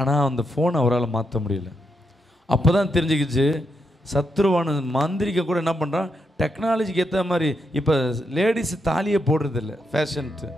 ஆனால் அந்த ஃபோனை அவரால் மாற்ற முடியல. அப்போ தான் தெரிஞ்சுக்கிச்சு சத்ருவான மாந்திரிக்க கூட என்ன பண்ணுறான் டெக்னாலஜிக்கு ஏற்ற மாதிரி இப்போ லேடிஸ் தாலியை போடுறதில்ல ஃபேஷன்ட்டு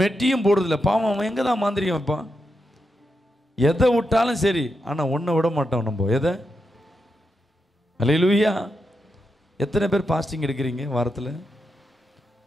மெட்டியும் போடுறதில்ல. பாவம் அவன் எங்கே தான் மாந்திரிகம் வைப்பான்? எதை விட்டாலும் சரி ஆனால் ஒன்றை விட மாட்டோம் நம்ம. எதை? அலையிலுயா எத்தனை பேர் பாஸ்டிங் எடுக்கிறீங்க வாரத்தில்?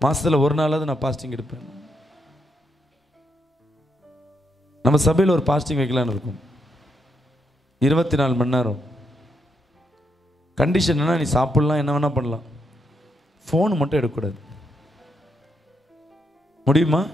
மாதத்தில் ஒரு நாளாவது நான் பாஸ்டிங் எடுப்பேன். நம்ம சபையில் ஒரு பாஸ்டிங் வைக்கலான்னு இருக்கும். இருபத்தி நாலு மணி நேரம். கண்டிஷன் என்ன நீ சாப்பிட்லாம் என்ன வேணால் பண்ணலாம். ஃபோன் மட்டும் எடுக்கக்கூடாது. முடியுமா?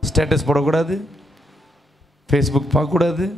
ஸ்டேட்டஸ் போடக்கூடாது. ஃபேஸ்புக் பார்க்கக்கூடாது.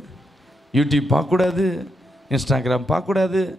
யூடியூப் பார்க்கக்கூடாது. இன்ஸ்டாகிராம் பார்க்கக்கூடாது.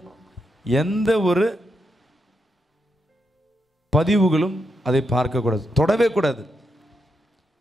எந்த ஒரு பதிவுகளும் அதை பார்க்கக்கூடாது. தொடவே கூடாது.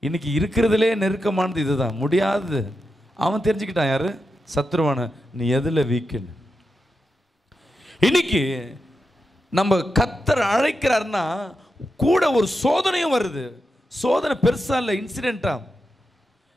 இன்றைக்கி இருக்கிறதுலே நெருக்கமானது இதுதான். முடியாதது அவன் தெரிஞ்சுக்கிட்டான் யாரு? சத்ருவான. நீ எதில் வீக்குன்னு இன்னைக்கு நம்ம கத்தர் அழைக்கிறாருன்னா கூட ஒரு சோதனையும் வருது. சோதனை பெருசா இல்லை இன்சிடென்ட்டா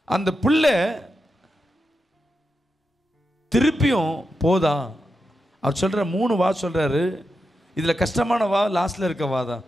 அந்த பிள்ளை திருப்பியும் போதா? அவர் சொல்ற மூணு வா சொல்றாரு. இதுல கஷ்டமான வா லாஸ்ட்ல இருக்க வா தான்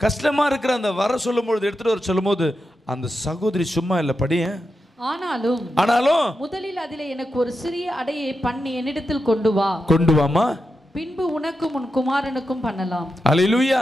கஷ்டமா இருக்கிற அந்த வர சொல்லும்பொழுது எடுத்துட்டு வர சொல்லும்போது அந்த சகோதரி சும்மா இல்லை படியேன் ஆனாலும் ஆனாலும் முதலில் அதிலே எனக்கு ஒரு சிறிய அடையை பண்ணி என்னிடத்தில் கொண்டு வா. கொண்டு வாமா? பின்பு உனக்கும் உன் குமாரனுக்கும் பண்ணலாம். அலையிலுயா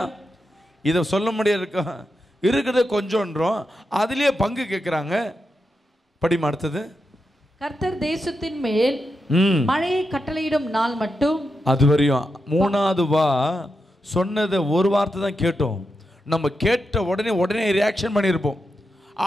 இதை சொல்ல முடியாது இருக்கா? இருக்கிறத கொஞ்சன்றோம். அதுலயே பங்கு கேட்குறாங்க படிமா அடுத்தது. கர்த்தர் தேசத்தின் மேல் மழையை கட்டளையிடும் நாள் மட்டும். அது வரையும் மூணாவது வா சொன்னதை ஒரு வார்த்தை தான் கேட்டோம். நம்ம கேட்ட உடனே உடனே ரியாக்ஷன் பண்ணியிருப்போம்.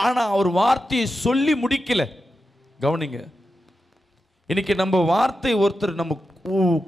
ஆனால் அவர் வார்த்தையை சொல்லி முடிக்கல. கவனிங்க. இன்னைக்கு நம்ம வார்த்தை ஒருத்தர் நம்ம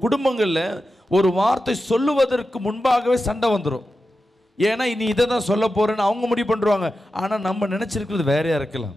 குடும்பங்களில் ஒரு வார்த்தை சொல்லுவதற்கு முன்பாகவே சண்டை வந்துடும் ஏன்னா இனி இதை தான் சொல்ல போகிறேன்னு அவங்க முடிவு பண்ணுவாங்க ஆனால் நம்ம நினச்சிருக்கிறது வேறையாக இருக்கலாம்.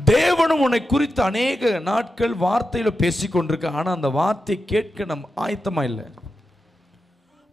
தேவனும் உன்னை குறித்து அநேக நாட்கள் வார்த்தையில் பேசிக் கொண்டிருக்க. அந்த வார்த்தையை கேட்க நம்ம ஆயத்தமாக இல்லை.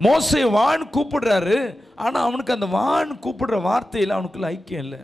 மோசை வான் கூப்பிடுறாரு. ஆனால் அவனுக்கு அந்த வான் கூப்பிடுற வார்த்தையில் அவனுக்குள்ள ஐக்கியம் இல்லை.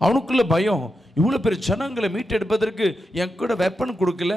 அவனுக்குள்ள பயம். இவ்வளோ பெரிய ஜனங்களை மீட்டெடுப்பதற்கு என் கூட வெப்பன் கொடுக்கல.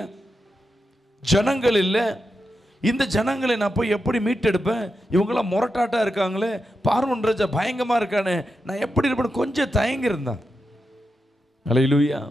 ஜனங்கள் இல்லை. இந்த ஜனங்களை நான் போய் எப்படி மீட்டெடுப்பேன்? இவங்களாம் முரட்டாட்டாக இருக்காங்களே. பார்வன் ராஜா பயங்கரமா இருக்கானே. நான் எப்படி இருப்பேன்? கொஞ்சம் தயங்கியிருந்தான் அலையிலுயா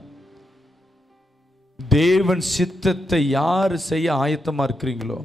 தேவன் சித்தத்தை யார் செய்ய ஆயத்தமாக இருக்கிறீங்களோ?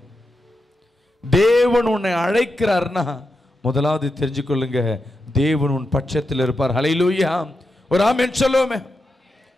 தேவன் உன்னை அழைக்கிறார்னா முதலாவது தெரிஞ்சுக்கொள்ளுங்க. தேவன் உன் பட்சத்தில் இருப்பார். ஹலையிலூயா ஒரு ஆமேன் சொல்லுவோமே.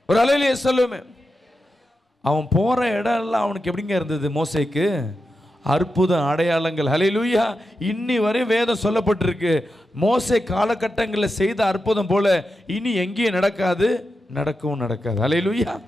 ஒரு அலையிலேயே சொல்லுவோமே. அவன் போகிற இடம் எல்லாம் அவனுக்கு எப்படிங்க இருந்தது மோசைக்கு? அற்புத அடையாளங்கள். ஹலையிலூயா இன்னி வரை வேதம் சொல்லப்பட்டிருக்கு. மோசை காலகட்டங்களில் செய்த அற்புதம் போல இனி எங்கேயும் நடக்காது. நடக்கவும் நடக்காது. ஹலையிலூயா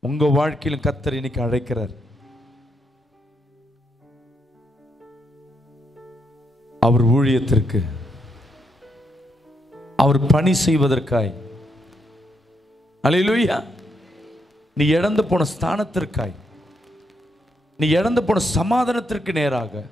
உங்கள் வாழ்க்கையிலும் கத்தர் இன்னைக்கு அழைக்கிறார். அவர் ஊழியத்திற்கு அவர் பணி செய்வதற்காய். அலையிலுயா நீ இழந்து போன ஸ்தானத்திற்காய். நீ இழந்து போன சமாதானத்திற்கு நேராக.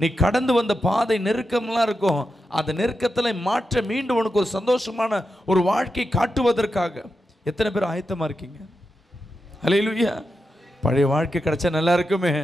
நீ கடந்து வந்த பாதை நெருக்கம்லாம் இருக்கும். அந்த நெருக்கத்தில் மாற்ற மீண்டும் உனக்கு ஒரு சந்தோஷமான ஒரு வாழ்க்கை காட்டுவதற்காக. எத்தனை பேர் ஆயத்தமாக இருக்கீங்க? அலையிலுயா பழைய வாழ்க்கை கிடைச்சா நல்லா இருக்குமே.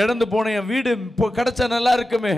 இழந்து போன என் வீடு இப்போ கிடைச்சா நல்லா இருக்குமே.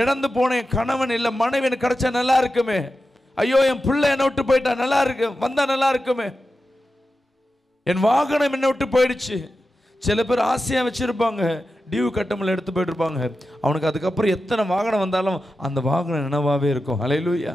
இழந்து போன என் கணவன் இல்லை மனைவி எனக்கு கிடைச்சா நல்லா இருக்குமே. ஐயோ என் பிள்ளை என்னை விட்டு போயிட்டா நல்லா இருக்கு வந்தால் நல்லா இருக்குமே. என் வாகனம் என்ன விட்டு போயிடுச்சு. சில பேர் ஆசையாக வச்சுருப்பாங்க. டியூ கட்டமில் எடுத்து போயிட்டுருப்பாங்க. அவனுக்கு அதுக்கப்புறம் எத்தனை வாகனம் வந்தாலும் அந்த வாகனம் நினைவாகவே இருக்கும். அலையிலூயா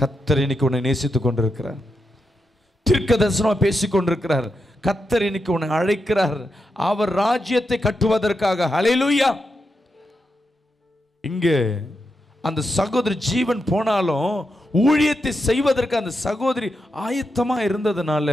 கத்தர் இன்னைக்கு உன்னை நேசித்து கொண்டிருக்கிறார். தீர்க்க தரிசனமாக பேசி கொண்டிருக்கிறார். கத்தர் இன்னைக்கு உன்னை அழைக்கிறார். அவர் ராஜ்யத்தை கட்டுவதற்காக. அலையிலூயா இங்கே அந்த சகோதரி ஜீவன் போனாலும் ஊழியத்தை செய்வதற்கு அந்த சகோதரி ஆயத்தமாக இருந்ததுனால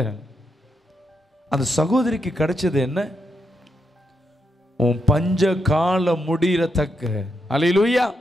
அந்த சகோதரிக்கு கிடைச்சது என்ன? உன் பஞ்ச காலம் முடியத்தக்க. அலையிலுயா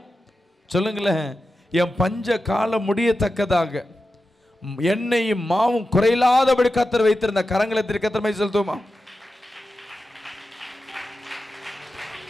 சொல்லுங்களேன். என் பஞ்ச காலம் முடியத்தக்கதாக. எண்ணெயும் மாவும் குறையில்லாதபடி கத்தர் வைத்திருந்த கரங்களை திரு கத்தர் செலுத்துவோமா?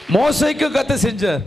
மோசைக்கு கத்த செஞ்சார்.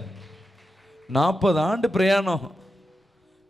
நாற்பது ஆண்டு பிரயாணம்.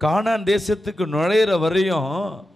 கானான் தேசத்துக்கு நுழையிற வரையும்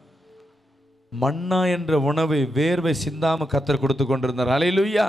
மன்னா என்ற உணவை வேர்வை சிந்தாம கத்தர் கொடுத்து கொண்டிருந்தார். அலையிலுயா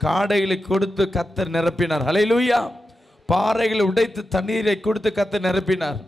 காடைகளை கொடுத்து கத்தர் நிரப்பினார். அலையிலுயா பாறைகளை உடைத்து தண்ணீரை கொடுத்து கத்தர் நிரப்பினார்.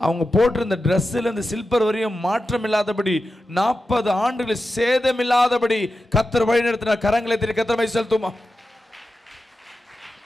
அவங்க போட்டிருந்த ட்ரெஸ்ஸில் இந்த சில்பர் வரையும் மாற்றம் இல்லாதபடி நாற்பது ஆண்டுகள் சேதம் இல்லாதபடி கத்தர் வழிநடத்தினார் கரங்களை திரு கத்தரமை செலுத்துமா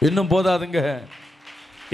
இன்னும் போதாதுங்க.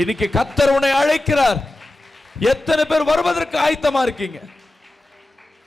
இன்னைக்கு கத்தர் உன்னை அழைக்கிறார். எத்தனை பேர் வருவதற்கு ஆயத்தமா இருக்கீங்க?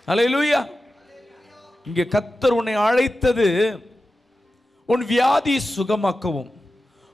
அலையிலூயா இங்கே கத்தர் உன்னை அழைத்தது உன் வியாதி சுகமாக்கவும்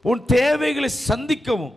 உன் தேவைகளை சந்திக்கவும்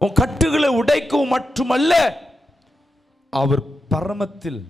உன் கட்டுகளை உடைக்கவும் மட்டுமல்ல அவர் பரமத்தில்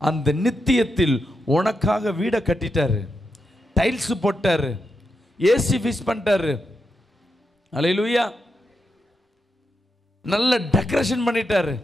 அந்த நித்தியத்தில் உனக்காக வீடை கட்டிட்டாரு டைல்ஸ் போட்டாரு ஏசி ஃபிக்ஸ் பண்ணிட்டாரு. அலையிலுயா நல்ல டெக்கரேஷன் பண்ணிட்டாரு.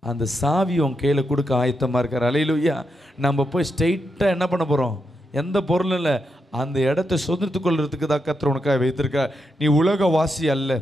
அந்த சாவி உன் கையில் கொடுக்க ஆயத்தமாக இருக்கார். அலையிலுயா நம்ம போய் ஸ்ட்ரெயிட்டாக என்ன பண்ண போகிறோம் எந்த பொருளும் இல்லை. அந்த இடத்த சுதந்திரத்து கொள்றதுக்கு தான் கத்திர உனக்காக வைத்திருக்க நீ உலக வாசி அல்ல.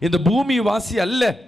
இந்த பூமி வாசி அல்ல.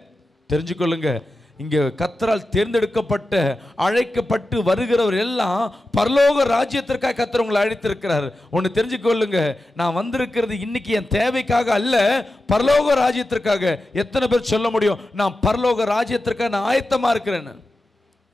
தெரிஞ்சுக்கொள்ளுங்க. இங்கே கத்தரால் தேர்ந்தெடுக்கப்பட்ட அழைக்கப்பட்டு வருகிறவர் எல்லாம் பரலோக ராஜ்யத்திற்காக கத்தர் உங்களை அழைத்திருக்கிறார். ஒன்று தெரிஞ்சுக்கொள்ளுங்க நான் வந்திருக்கிறது இன்னைக்கு என் தேவைக்காக அல்ல பரலோக ராஜ்யத்திற்காக. எத்தனை பேர் சொல்ல முடியும்? நான் பரலோக ராஜ்யத்திற்காக நான் ஆயத்தமாக இருக்கிறேன்னு.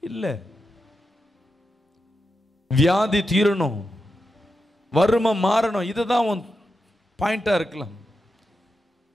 இல்லை. வியாதி தீரணும் வறுமை மாறணும் இதுதான் உன் பாயிண்ட்டாக இருக்கலாம்.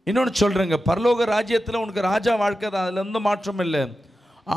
இன்னொன்று சொல்கிறேங்க பரலோக ராஜ்யத்தில் உனக்கு ராஜா வாழ்க்கை தான் அதில் எந்த மாற்றம் இல்லை.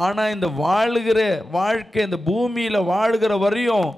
ஆனால் இந்த வாழுகிற வாழ்க்கை இந்த பூமியில் வாழுகிற வரையும்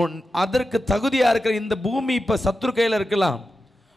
உன் அதற்கு தகுதியாக இருக்கிற இந்த பூமி இப்போ சத்ரு கையில் இருக்கலாம்.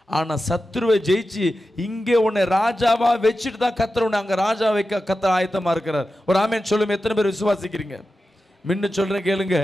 ஆனால் சத்ருவை ஜெயிச்சு இங்கே உன்னை ராஜாவாக வச்சுட்டு தான் கத்தர் உன்னை அங்கே ராஜா வைக்க கத்தர் ஆயத்தமாக இருக்கிறார். ஒரு ஆமேன் சொல்லுங்க எத்தனை பேர் விசுவாசிக்கிறீங்க? முன்ன சொல்கிறேன் கேளுங்க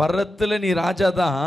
பரத்தில் நீ ராஜா தான்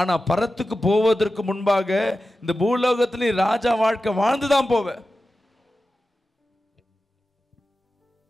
ஆனால் பரத்துக்கு போவதற்கு முன்பாக இந்த பூலோகத்தில் நீ ராஜா வாழ்க்கை வாழ்ந்து தான் போவ.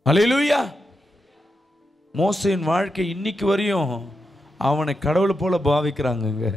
அலையிலூயா மோசையின் வாழ்க்கை இன்னைக்கு வரையும் அவனை கடவுள் போல பாவிக்கிறாங்கங்க.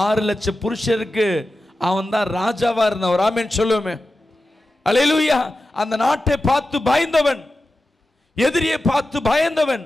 ஆறு லட்சம் புருஷருக்கு அவன் தான் ராஜாவா இருந்தவன் ராமேன் ஆமேன் சொல்லுவோமே. அலையிலூயா அந்த நாட்டை பார்த்து பயந்தவன் எதிரியை பார்த்து பயந்தவன்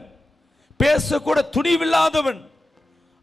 பேசக்கூட துணிவில்லாதவன்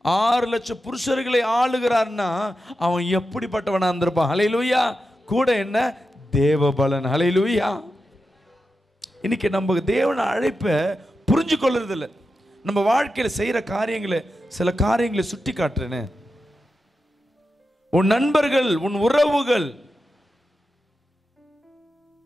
ஆறு லட்சம் புருஷர்களை ஆளுகிறார்னா அவன் எப்படிப்பட்டவனாக இருந்திருப்பான்? ஹalleluya. கூட என்ன? தேவபலன். ஹalleluya. இன்னைக்கு நம்ம தேவன அழைப்பை புரிஞ்சு கொள்ளுறதில்ல நம்ம வாழ்க்கையில் செய்கிற காரியங்களை சில காரியங்களை சுட்டி காட்டுறேனே. உன் நண்பர்கள் உன் உறவுகள்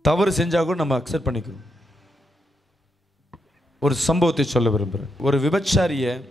தவறு செஞ்சா கூட நம்ம அக்செப்ட் பண்ணிக்கிறோம். ஒரு சம்பவத்தை சொல்ல விரும்புகிறேன் ஒரு விபச்சாரியை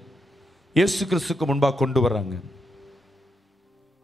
இயேசு கிறிஸ்துக்கு முன்பாக கொண்டு வர்றாங்க.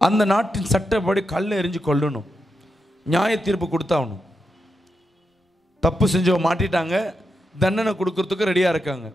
அந்த நாட்டின் சட்டப்படி கல்லை எரிஞ்சு கொல்லணும். நியாய தீர்ப்பு கொடுத்தாகணும். தப்பு செஞ்சவங்க மாட்டிட்டாங்க. தண்டனை கொடுக்கறதுக்கு ரெடியாக இருக்காங்க.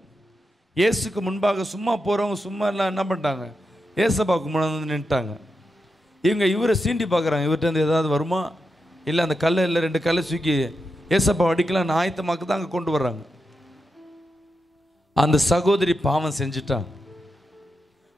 இயேசுக்கு முன்பாக சும்மா போகிறவங்க சும்மா எல்லாம் என்ன பண்ணிட்டாங்க? ஏசப்பாவுக்கு முன்னாடி நின்றுட்டாங்க இவங்க இவரை சீண்டி பார்க்குறாங்க. இவர்கிட்ட ஏதாவது வருமா? இல்லை அந்த கல்லை இல்லை ரெண்டு கல்லை தூக்கி ஏசப்பா அடிக்கலாம் ஆயத்தமாக்கு தான் அங்கே கொண்டு வர்றாங்க. அந்த சகோதரி பாவம் செஞ்சிட்டான்.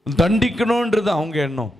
தண்டிக்கணுன்றது அவங்க எண்ணம்.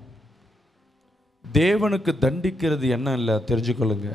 தேவனுக்கு தண்டிக்கிறது என்ன இல்லை தெரிஞ்சுக்கொள்ளுங்க.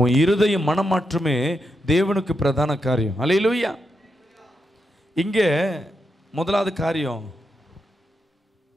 உன் இருதய மனமாற்றமே தேவனுக்கு பிரதான காரியம். அலையிலூயா இங்கே முதலாவது காரியம்.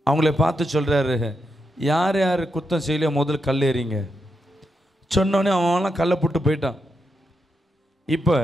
அவங்கள பார்த்து சொல்கிறாரு யார் யார் குத்தம் செய்யலையோ முதல்ல கல் எறிங்க சொன்னோடனே அவன்லாம் கல்லை போட்டு போயிட்டான். இப்போ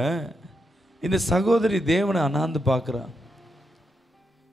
இந்த சகோதரி தேவனை அண்ணாந்து பார்க்குறான்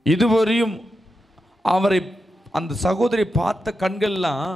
இதுவரையும் அவரை அந்த சகோதரி பார்த்த கண்கள்லாம்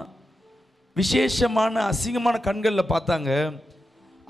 விசேஷமான அசிங்கமான கண்களில் பார்த்தாங்க.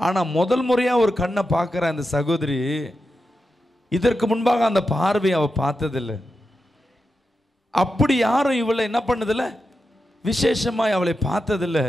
ஆனால் முதல் முறையாக ஒரு கண்ணை பார்க்குற அந்த சகோதரி இதற்கு முன்பாக அந்த பார்வையை அவள் பார்த்ததில்லை. அப்படி யாரும் இவளை என்ன பண்ணதில்ல? விசேஷமாக அவளை பார்த்ததில்ல.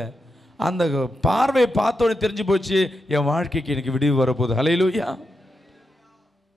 அந்த பார்வையை பார்த்தோன்னே தெரிஞ்சு போச்சு என் வாழ்க்கைக்கு எனக்கு விடிவு வரப்போகுது. ஹலையிலூயா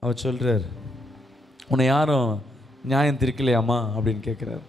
அவர் சொல்கிறார் உன்னை யாரும் நியாயம் திருக்கலையாமா அப்படின்னு கேட்குறாரு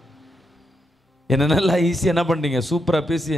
என்ன நல்லா ஈஸியாக என்ன பண்ணீங்க சூப்பராக பேசி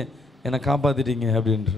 என்னை காப்பாற்றிட்டீங்க அப்படின்ற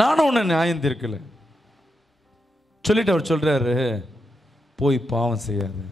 நானும் உன்னை நியாயம் திருக்கலை. சொல்லிட்டு அவர் சொல்கிறாரு போய் பாவம் செய்யாது.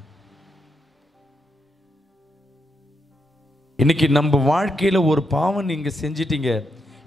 இன்னைக்கு நம்ம வாழ்க்கையில் ஒரு பாவம் நீங்கள் செஞ்சிட்டீங்க.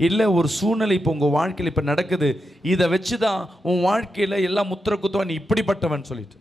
இல்லை ஒரு சூழ்நிலை இப்போ உங்கள் வாழ்க்கையில் இப்போ நடக்குது. இதை வச்சு தான் உன் வாழ்க்கையில் எல்லாம் முத்திர குத்துவா நீ இப்படிப்பட்டவன் சொல்லிட்டு.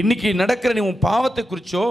இன்னைக்கு நடக்கிற நீ உன் பாவத்தை குறிச்சோ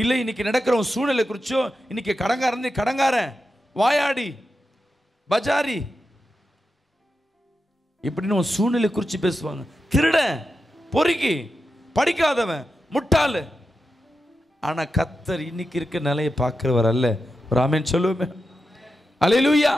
இல்லை இன்னைக்கு நடக்கிற உன் சூழ்நிலை குறிச்சோ இன்னைக்கு கடங்காரன் நீ கடங்காரன் வாயாடி பஜாரி. இப்படின்னு உன் சூழ்நிலை குறித்து பேசுவாங்க. திருடன் பொறுக்கி படிக்காதவன் முட்டாளு. ஆனால் கத்தர் இன்னைக்கு இருக்க நிலையை பார்க்குறவர் அல்ல. ஒரு ஆமேன் சொல்லுவோமே. அலையிலூயா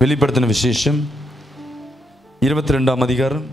வெளிப்படுத்தின விசேஷம் இருபத்தி ரெண்டாம் அதிகாரம்.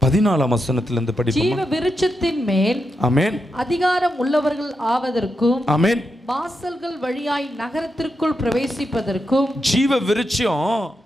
பதினாலாம் வசனத்திலிருந்து படிப்போம்? ஜீவ விருட்சத்தின் மேல் அமேன் அதிகாரம் உள்ளவர்கள் ஆவதற்கும் அமேன் வாசல்கள் வழியாய் நகரத்திற்குள் பிரவேசிப்பதற்கும் ஜீவ விருட்சம்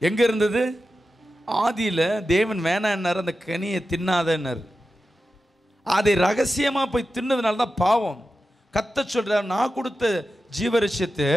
எங்க இருந்தது? ஆதியில தேவன் வேணான்னார் அந்த கனியை தின்னாதன்னார். அதை ரகசியமா போய் தின்னதுனால தான் பாவம். கத்த சொல்றார் நான் கொடுத்த ஜீவரிஷத்தை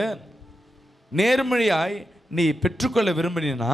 நேர்மறையாய் நீ பெற்றுக்கொள்ள விரும்பினா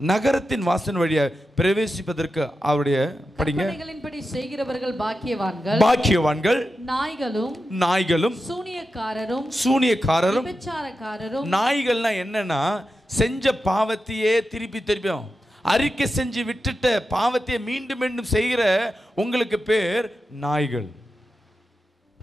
நகரத்தின் வாசன் வழியாக பிரவேசிப்பதற்கு அவருடைய படிங்க. கற்பனைகளின்படி செய்கிறவர்கள் பாக்கியவான்கள். பாக்கியவான்கள். நாய்களும். நாய்களும். சூனியக்காரரும். சூனியக்காரரும். விபச்சாரக்காரரும். நாய்கள்னா என்னன்னா செஞ்ச பாவத்தையே திருப்பி திருப்பியும் அறிக்கை செஞ்சு விட்டுட்ட பாவத்தையே மீண்டும் மீண்டும் செய்கிற உங்களுக்கு பேர் நாய்கள்.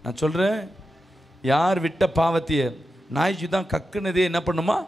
நான் சொல்றேன் யார் விட்ட பாவத்தையே நாய்ஜி தான் கக்குனதே என்ன பண்ணுமா?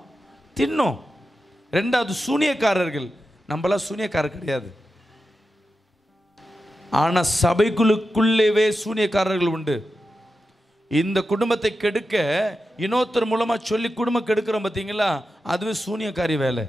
தின்னும். ரெண்டாவது சூனியக்காரர்கள். நம்மளாம் சூனியக்காரர் கிடையாது. ஆனால் சபைக்குழுக்குள்ளேவே சூனியக்காரர்கள் உண்டு. இந்த குடும்பத்தை கெடுக்க இன்னொருத்தர் மூலமாக சொல்லி குடும்பம் கெடுக்கிறோம் பார்த்தீங்களா? அதுவே சூனியக்காரி வேலை.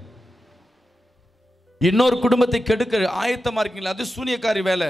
இன்னொரு குடும்பத்தை கெடுக்க ஆயத்தமாக இருக்கீங்களா? அது சூனியக்காரி வேலை.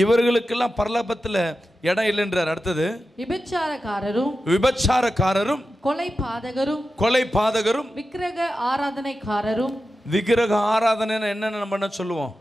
இவர்களுக்கெல்லாம் பரலோகத்தில் இடம் இல்லைன்றார். அடுத்தது விபச்சாரக்காரரும் விபச்சாரக்காரரும் கொலை பாதகரும் கொலை பாதகரும் விக்கிரக ஆராதனைக்காரரும். விக்கிரக ஆராதனைன்னு என்னென்ன நம்ம சொல்லுவோம்?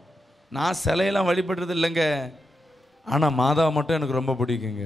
நான் சிலையெல்லாம் வழிபடுறது இல்லைங்க. ஆனால் மாதா மட்டும் எனக்கு ரொம்ப பிடிக்குங்க.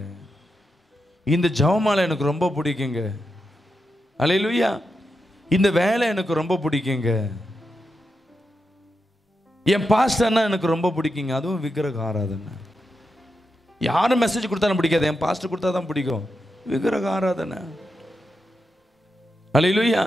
இந்த ஜெபமாலை எனக்கு ரொம்ப பிடிக்குங்க. அலையிலுயா. இந்த வேலை எனக்கு ரொம்ப பிடிக்குங்க. என் பாஸ்டர்னா எனக்கு ரொம்ப பிடிக்குங்க. அதுவும் விக்கிரக ஆராதனை. யாரும் மெசேஜ் கொடுத்தாலும் பிடிக்காது. என் பாஸ்டர் கொடுத்தா தான் பிடிக்கும். விக்கிரக ஆராதனை. அலையிலுயா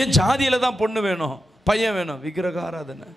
என் ஜாதியில தான் பொண்ணு வேணும். பையன் வேணும். விக்கிரக ஆராதனை.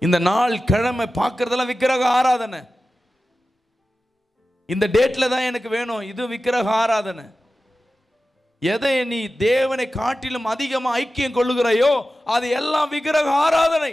இந்த நாள் கிழமை பார்க்கறதெல்லாம் விக்கிரக ஆராதனை. இந்த டேட்டில் தான் எனக்கு வேணும். இது விக்கிரக ஆராதனை. எதை நீ தேவனை காட்டிலும் அதிகமாக ஐக்கியம் கொள்ளுகிறாயோ அது எல்லாம் விக்கிரக ஆராதனை.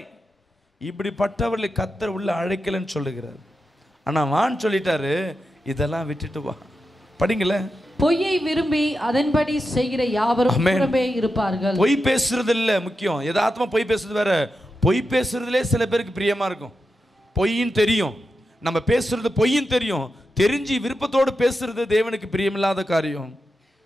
இப்படிப்பட்டவர்களை கத்தர் உள்ள அழைக்கலன்னு சொல்லுகிறார். ஆனா வான்னு சொல்லிட்டாரு இதெல்லாம் விட்டுட்டு வா. படிங்களேன் பொய்யை விரும்பி அதன்படி செய்கிற யாவரும் இருப்பார்கள். பொய் பேசுறது இல்ல முக்கியம். யதார்த்தமா பொய் பேசுறது வேற. பொய் பேசுறதுலே சில பேருக்கு பிரியமா இருக்கும். பொய்யும் தெரியும். நம்ம பேசுறது பொய்யும் தெரியும். தெரிஞ்சு விருப்பத்தோடு பேசுறது தேவனுக்கு பிரியமில்லாத காரியம்.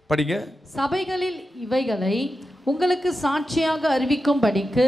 படிங்க. சபைகளில் இவைகளை உங்களுக்கு சாட்சியாக அறிவிக்கும்படிக்கு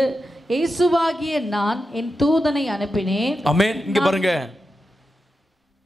இயேசுவாகிய நான் என் தூதனை அனுப்பினேன். அமேன் இங்க பாருங்க.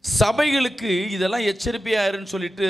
சபைகளுக்கு இதெல்லாம் எச்சரிக்கையாயிருன்னு சொல்லிட்டு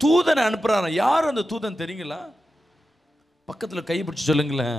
தூதனை அனுப்புறாரு யார் அந்த தூதன் தெரியுங்களா? பக்கத்துல கை பிடிச்சு சொல்லுங்களேன்.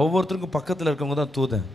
ஒவ்வொருத்தருக்கும் பக்கத்துல இருக்கவங்க தான் தூதன்.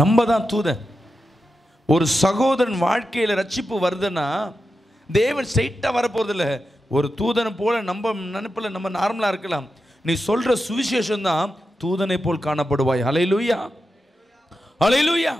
நம்ம தான் தூதன். ஒரு சகோதரன் வாழ்க்கையில ரட்சிப்பு வருதுன்னா தேவன் ஸ்ட்ரைட்டாக வரப்போறதில்ல. ஒரு தூதனை போல நம்ம நினைப்பில் நம்ம நார்மலாக இருக்கலாம். நீ சொல்ற சுவிசேஷம் தான் தூதனை போல் காணப்படுவாய். அலையிலூயா அலையிலூயா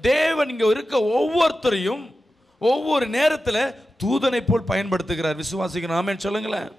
தேவன் இங்க இருக்க ஒவ்வொருத்தரையும் ஒவ்வொரு நேரத்துல தூதனை போல் பயன்படுத்துகிறார். விசுவாசிக்கணும். ஆமென். சொல்லுங்களேன்.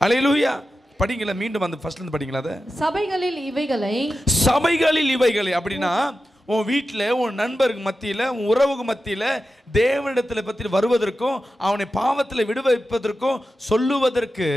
அலையிலூயா படிங்களா மீண்டும் அந்த ஃபர்ஸ்ட்ல இருந்து படிங்களா அதை. சபைகளில் இவைகளை சபைகளில் இவைகளை அப்படின்னா உன் வீட்டில் உன் நண்பருக்கு மத்தியில் உன் உறவுக்கு மத்தியில் தேவனிடத்தில் பற்றி வருவதற்கும் அவனை பாவத்தில் விடுவிப்பதற்கும் சொல்லுவதற்கு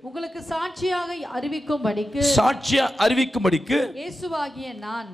உங்களுக்கு சாட்சியாக அறிவிக்கும்படிக்கு சாட்சியா அறிவிக்கும்படிக்கு இயேசுவாகிய நான்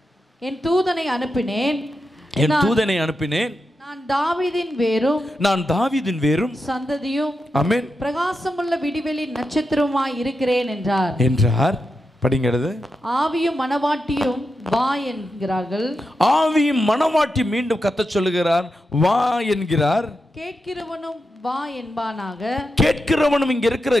என் தூதனை அனுப்பினேன். என் நான்- தூதனை அனுப்பினேன். நான் தாவீதின் வேரும் நான் தாவீதின் வேரும். சந்ததியும் அமேன் பிரகாசமுள்ள விடிவெளி நட்சத்திரமாய் இருக்கிறேன் என்றார். என்றார். படிங்கிறது? ஆவியும் மனவாட்டியும் வா என்கிறார்கள். ஆவியும் மனவாட்டி மீண்டும் கத்தச் சொல்லுகிறார் வா என்கிறார். கேட்கிறவனும் வா என்பானாக. கேட்கிறவனும் இங்க இருக்கிற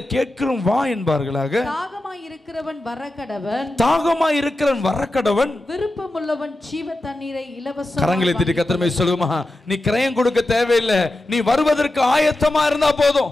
கேட்கிறோம் வா என்பார்களாக. தாகமாய் இருக்கிறவன் வரக்கடவன். தாகமாய் இருக்கிறவன் வரக்கடவன். விருப்பமுள்ளவன் ஜீவ தண்ணீரை இலவச கரங்களை திட்டி கத்திரமை சொல்லுமா நீ கிரயம் கொடுக்க தேவையில்லை. நீ வருவதற்கு ஆயத்தமா இருந்தா போதும்.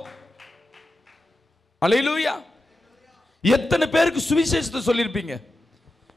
அலையிலூயா. எத்தனை பேருக்கு சுவிசேஷத்தை சொல்லியிருப்பீங்க?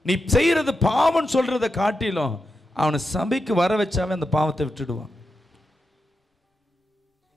நீ செய்கிறது பாவம் சொல்கிறத காட்டிலும் அவனை சபைக்கு வர வச்சாவே அந்த பாவத்தை விட்டுடுவான்.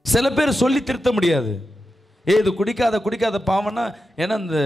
சில பேர் சொல்லி திருத்த முடியாது. ஏ இது குடிக்காத குடிக்காத பாவம்னா ஏன்னா இந்த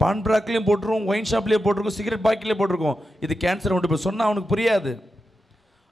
பான் பிராக்லேயும் போட்டிருக்கோம் ஒயின் ஷாப்லேயே போட்டிருக்கோம் சிகரெட் பாக்கிலேயே போட்டிருக்கோம். இது கேன்சர் உண்டு இப்போ சொன்னால் அவனுக்கு புரியாது.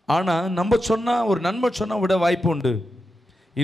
ஆனால் நம்ம சொன்னால் ஒரு நண்பன் சொன்னால் விட வாய்ப்பு உண்டு.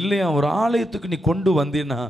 இல்லையா ஒரு ஆலயத்துக்கு நீ கொண்டு வந்தீன்னா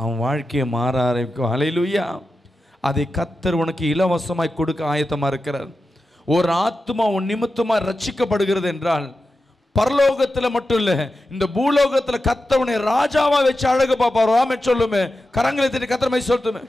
அவன் வாழ்க்கையை மாற ஆரம்பிக்கும் அலையிலுயா அதை கத்தர் உனக்கு இலவசமாய் கொடுக்க ஆயத்தமாக இருக்கிறார். ஒரு ஆத்மா உன் நிமித்தமாக ரட்சிக்கப்படுகிறது என்றால் பரலோகத்தில் மட்டும் இல்லை இந்த பூலோகத்தில் கத்தவனை ராஜாவாக வச்சு அழகு பார்ப்பார்? ராமே சொல்லுமே. கரங்களை திட்டி கத்திரமை சொல்லுமே.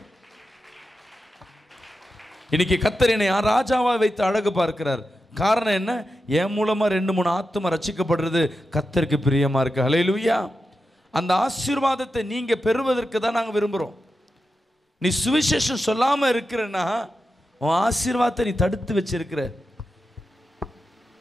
இன்னைக்கு கத்தர் என்னை யார் வைத்து அழகு பார்க்கிறார்? காரணம் என்ன? என் மூலமாக ரெண்டு மூணு ஆத்மா ரசிக்கப்படுறது கத்தருக்கு பிரியமாக இருக்கு. ஹalleluya அந்த ஆசீர்வாதத்தை நீங்கள் பெறுவதற்கு தான் நாங்கள் விரும்புகிறோம் நீ சுவிசேஷம் சொல்லாமல் இருக்கிறன்னா உன் ஆசீர்வாதத்தை நீ தடுத்து வச்சிருக்கிற.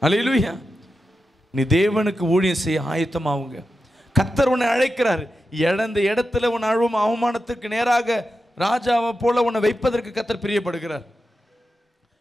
ஹalleluya நீ தேவனுக்கு ஊழியம் செய்ய ஆயத்தமாகுங்க கத்தர் உன்னை அழைக்கிறார். இழந்த இடத்துல உன் அழுவும் அவமானத்துக்கு நேராக ராஜாவை போல உன்னை வைப்பதற்கு கத்தர் பிரியப்படுகிறார்.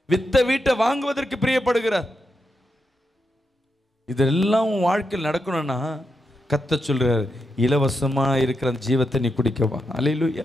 வித்த வீட்டை வாங்குவதற்கு பிரியப்படுகிறார். இதெல்லாம் உன் வாழ்க்கையில் நடக்கணும்னா கத்த சொல்கிறார் இலவசமாக இருக்கிற அந்த ஜீவத்தை நீ குடிக்கவா? அலையிலுயா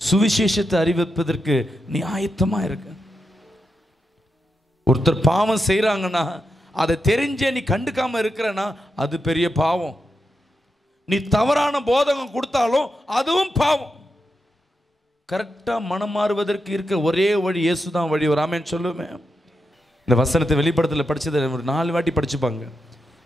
சுவிசேஷத்தை அறிவிப்பதற்கு நீ ஆயத்தமாக இருக்க. ஒருத்தர் பாவம் செய்கிறாங்கன்னா அதை தெரிஞ்சே நீ கண்டுக்காமல் இருக்கிறனா அது பெரிய பாவம். நீ தவறான போதகம் கொடுத்தாலும் அதுவும் பாவம். கரெக்டாக மனம் மாறுவதற்கு இருக்க ஒரே வழி இயேசு தான் வழி வராமேன்னு சொல்லுவேன் இந்த வசனத்தை வெளிப்படத்தில் படித்ததை ஒரு நாலு வாட்டி படிச்சுப்பாங்க.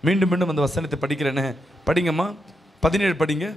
மீண்டும் மீண்டும் அந்த வசனத்தை படிக்கிறேனே. படிங்கம்மா. பதினேழு படிங்க.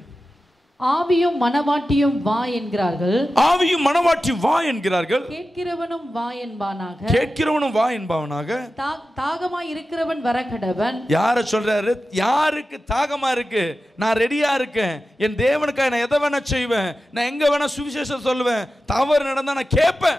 ஆவியும் மனவாட்டியும் வா என்கிறார்கள். ஆவியும் மனவாட்டி வா என்கிறார்கள். கேட்கிறவனும் வா என்பானாக. கேட்கிறவனும் வா என்பவனாக. தா- தாகமாய் இருக்கிறவன் வரக்கடவன். யார சொல்றாரு? யாருக்கு தாகமா இருக்கு? நான் ரெடியா இருக்கேன். என் தேவனுக்காக நான் எதை வேணா செய்வேன். நான் எங்க வேணா சுவிசேஷம் சொல்லுவேன். தவறு நடந்தா நான் கேட்பேன்.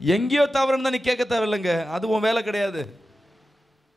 எங்கேயோ தவறு இருந்தா நீ கேட்க தேவையில்லைங்க. அது உன் வேலை கிடையாது.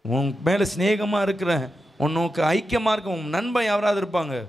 உன் மேலே சிநேகமா இருக்கிறேன் உனக்கு ஐக்கியமாக இருக்க உன் நண்பன் யாராவது இருப்பாங்க?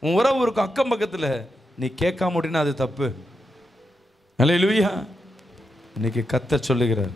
உன் உறவு இருக்கும் அக்கம் பக்கத்தில். நீ கேட்காம அப்படின்னா அது தப்பு. அல்ல லூயா இன்னைக்கு கத்த சொல்லுகிறார்.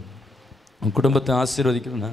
உன் குடும்பத்தை ஆசீர்வதிக்கிறேன்னா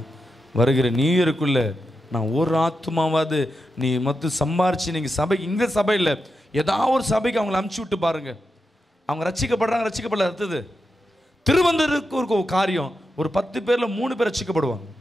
வருகிற நியூ இயருக்குள்ள நான் ஒரு ஆத்மாவாவது நீ மொத்தம் சம்பாரிச்சு நீங்கள் சபை இந்த சபையில் ஏதாவது ஒரு சபைக்கு அவங்கள அமுச்சு விட்டு பாருங்க. அவங்க ரசிக்கப்படுறாங்க ரசிக்கப்படல அடுத்தது திருவந்தருக்கு ஒரு காரியம். ஒரு பத்து பேரில் மூணு பேர் ரசிக்கப்படுவாங்க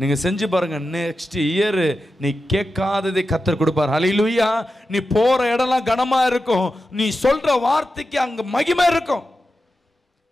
நீங்கள் செஞ்சு பாருங்கள் நெக்ஸ்ட் இயர் நீ கேட்காததை கத்தர் கொடுப்பார். அலையிலுயா நீ போகிற இடம்லாம் கனமாக இருக்கும். நீ சொல்கிற வார்த்தைக்கு அங்கே மகிமை இருக்கும்.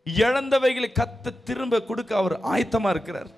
இழந்தவைகளை கத்த திரும்ப கொடுக்க அவர் ஆயத்தமாக இருக்கிறார்.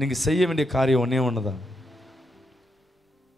நீங்கள் செய்ய வேண்டிய காரியம் ஒன்றே ஒன்று தான்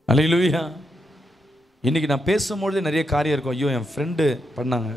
ஹalleluya இன்றைக்கி நான் பேசும்பொழுதே நிறைய காரியம் இருக்கும். ஐயோ என் ஃப்ரெண்டு பண்ணாங்க.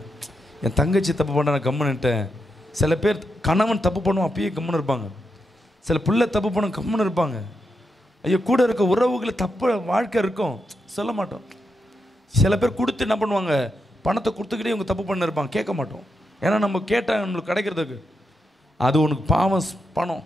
என் தங்கச்சி தப்பு பண்ண நான் கம்முன்னுட்டேன் சில பேர் கணவன் தப்பு பண்ணுவோம் அப்பயே கம்முன்னு இருப்பாங்க. சில பிள்ளை தப்பு பண்ண கம்முன்னு இருப்பாங்க. ஐயோ கூட இருக்க உறவுகளை தப்பு வாழ்க்கை இருக்கும். சொல்ல மாட்டோம். சில பேர் கொடுத்து என்ன பண்ணுவாங்க? பணத்தை கொடுத்துக்கிட்டே இவங்க தப்பு பண்ண இருப்பாங்க. கேட்க மாட்டோம். ஏன்னா நம்ம கேட்டால் நம்மளுக்கு கிடைக்கிறதுக்கு. அது உனக்கு பாவம் பணம்.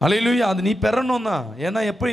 அலையிலுயா அது நீ பெறணும் தான். ஏன்னா எப்படி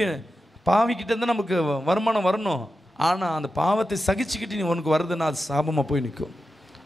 பாவிக்கிட்டேருந்து நமக்கு வ- வருமானம் வரணும். ஆனால் அந்த பாவத்தை சகிச்சுக்கிட்டு நீ உனக்கு வருதுன்னா அது சாபமாக போய் நிற்கும்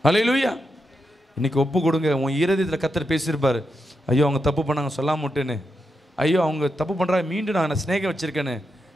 அலையிலுயா. இன்னைக்கு ஒப்பு கொடுங்க. உன் ஈரதியத்தில் கத்தர் பேசியிருப்பார். ஐயோ அவங்க தப்பு பண்ணாங்க சொல்லாம விட்டேன்னு ஐயோ அவங்க தப்பு பண்ணுறாங்க மீண்டும் நான் ஸ்நேகம் வச்சுருக்கேன்னு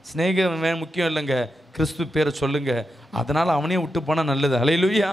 ஸ்நேகம் வேணும் முக்கியம் இல்லைங்க. கிறிஸ்து பேரை சொல்லுங்க. அதனால் அவனே விட்டு போனால் நல்லது. அலையிலுயா.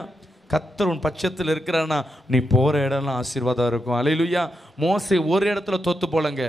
கத்தர் உன் பட்சத்தில் இருக்கிறான்னா நீ போகிற இடம்லாம் ஆசீர்வாதம் இருக்கும். அலையிலுயா. மோசை ஒரு இடத்துல தோத்து போலங்க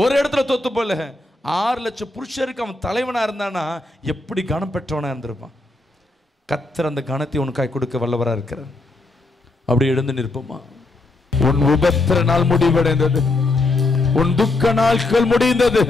ஒரு இடத்துல தோத்து போல ஆறு லட்சம் புருஷருக்கு அவன் தலைவனாக இருந்தானா எப்படி கனம் பெற்றவனாக இருந்திருப்பான்? கத்தர் அந்த கணத்தை உனக்காய் கொடுக்க வல்லவராக இருக்கிறார். அப்படி எழுந்து நிற்போமா? உன் உபத்திர நாள் முடிவடைந்தது. உன் துக்க நாட்கள் முடிந்தது.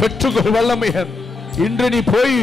பெற்றுக்கொள் வல்லமையர் இன்று நீ போய்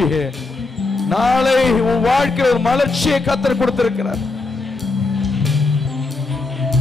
நாளை உன் வாழ்க்கையில் ஒரு மலர்ச்சியை கத்தர் கொடுத்திருக்கிறார்.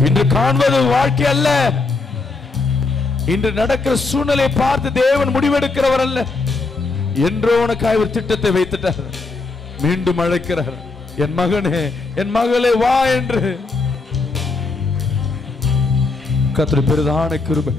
இன்று காண்பது வாழ்க்கை அல்ல. இன்று நடக்கிற சூழ்நிலையை பார்த்து தேவன் முடிவெடுக்கிறவர் அல்ல. என்றோ உனக்காய் ஒரு திட்டத்தை வைத்துட்டார். மீண்டும் அழைக்கிறார். என் மகனே என் மகளே வா என்று கத்திர பெரிதான கிருபை.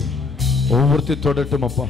ஒவ்வொருத்தையும் தொடட்டும் அப்பா.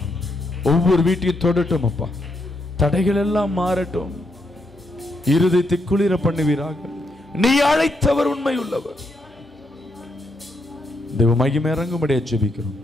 ஒவ்வொரு வீட்டையும் தொடட்டும் அப்பா. தடைகள் எல்லாம் மாறட்டும். இருதயத்தை குளிர பண்ணுவீராக. நீ அழைத்தவர் உண்மை உள்ளவர். தெய்வ மகிமை இறங்கும்படியா ஜெபிக்கிறோம்.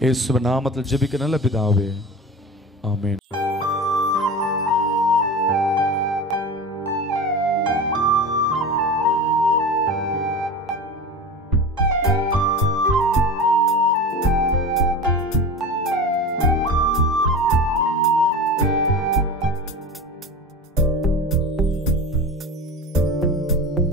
இயேசுவ நாமத்தில் ஜெபிக்க நல்ல பிதாவே. ஆமேன்.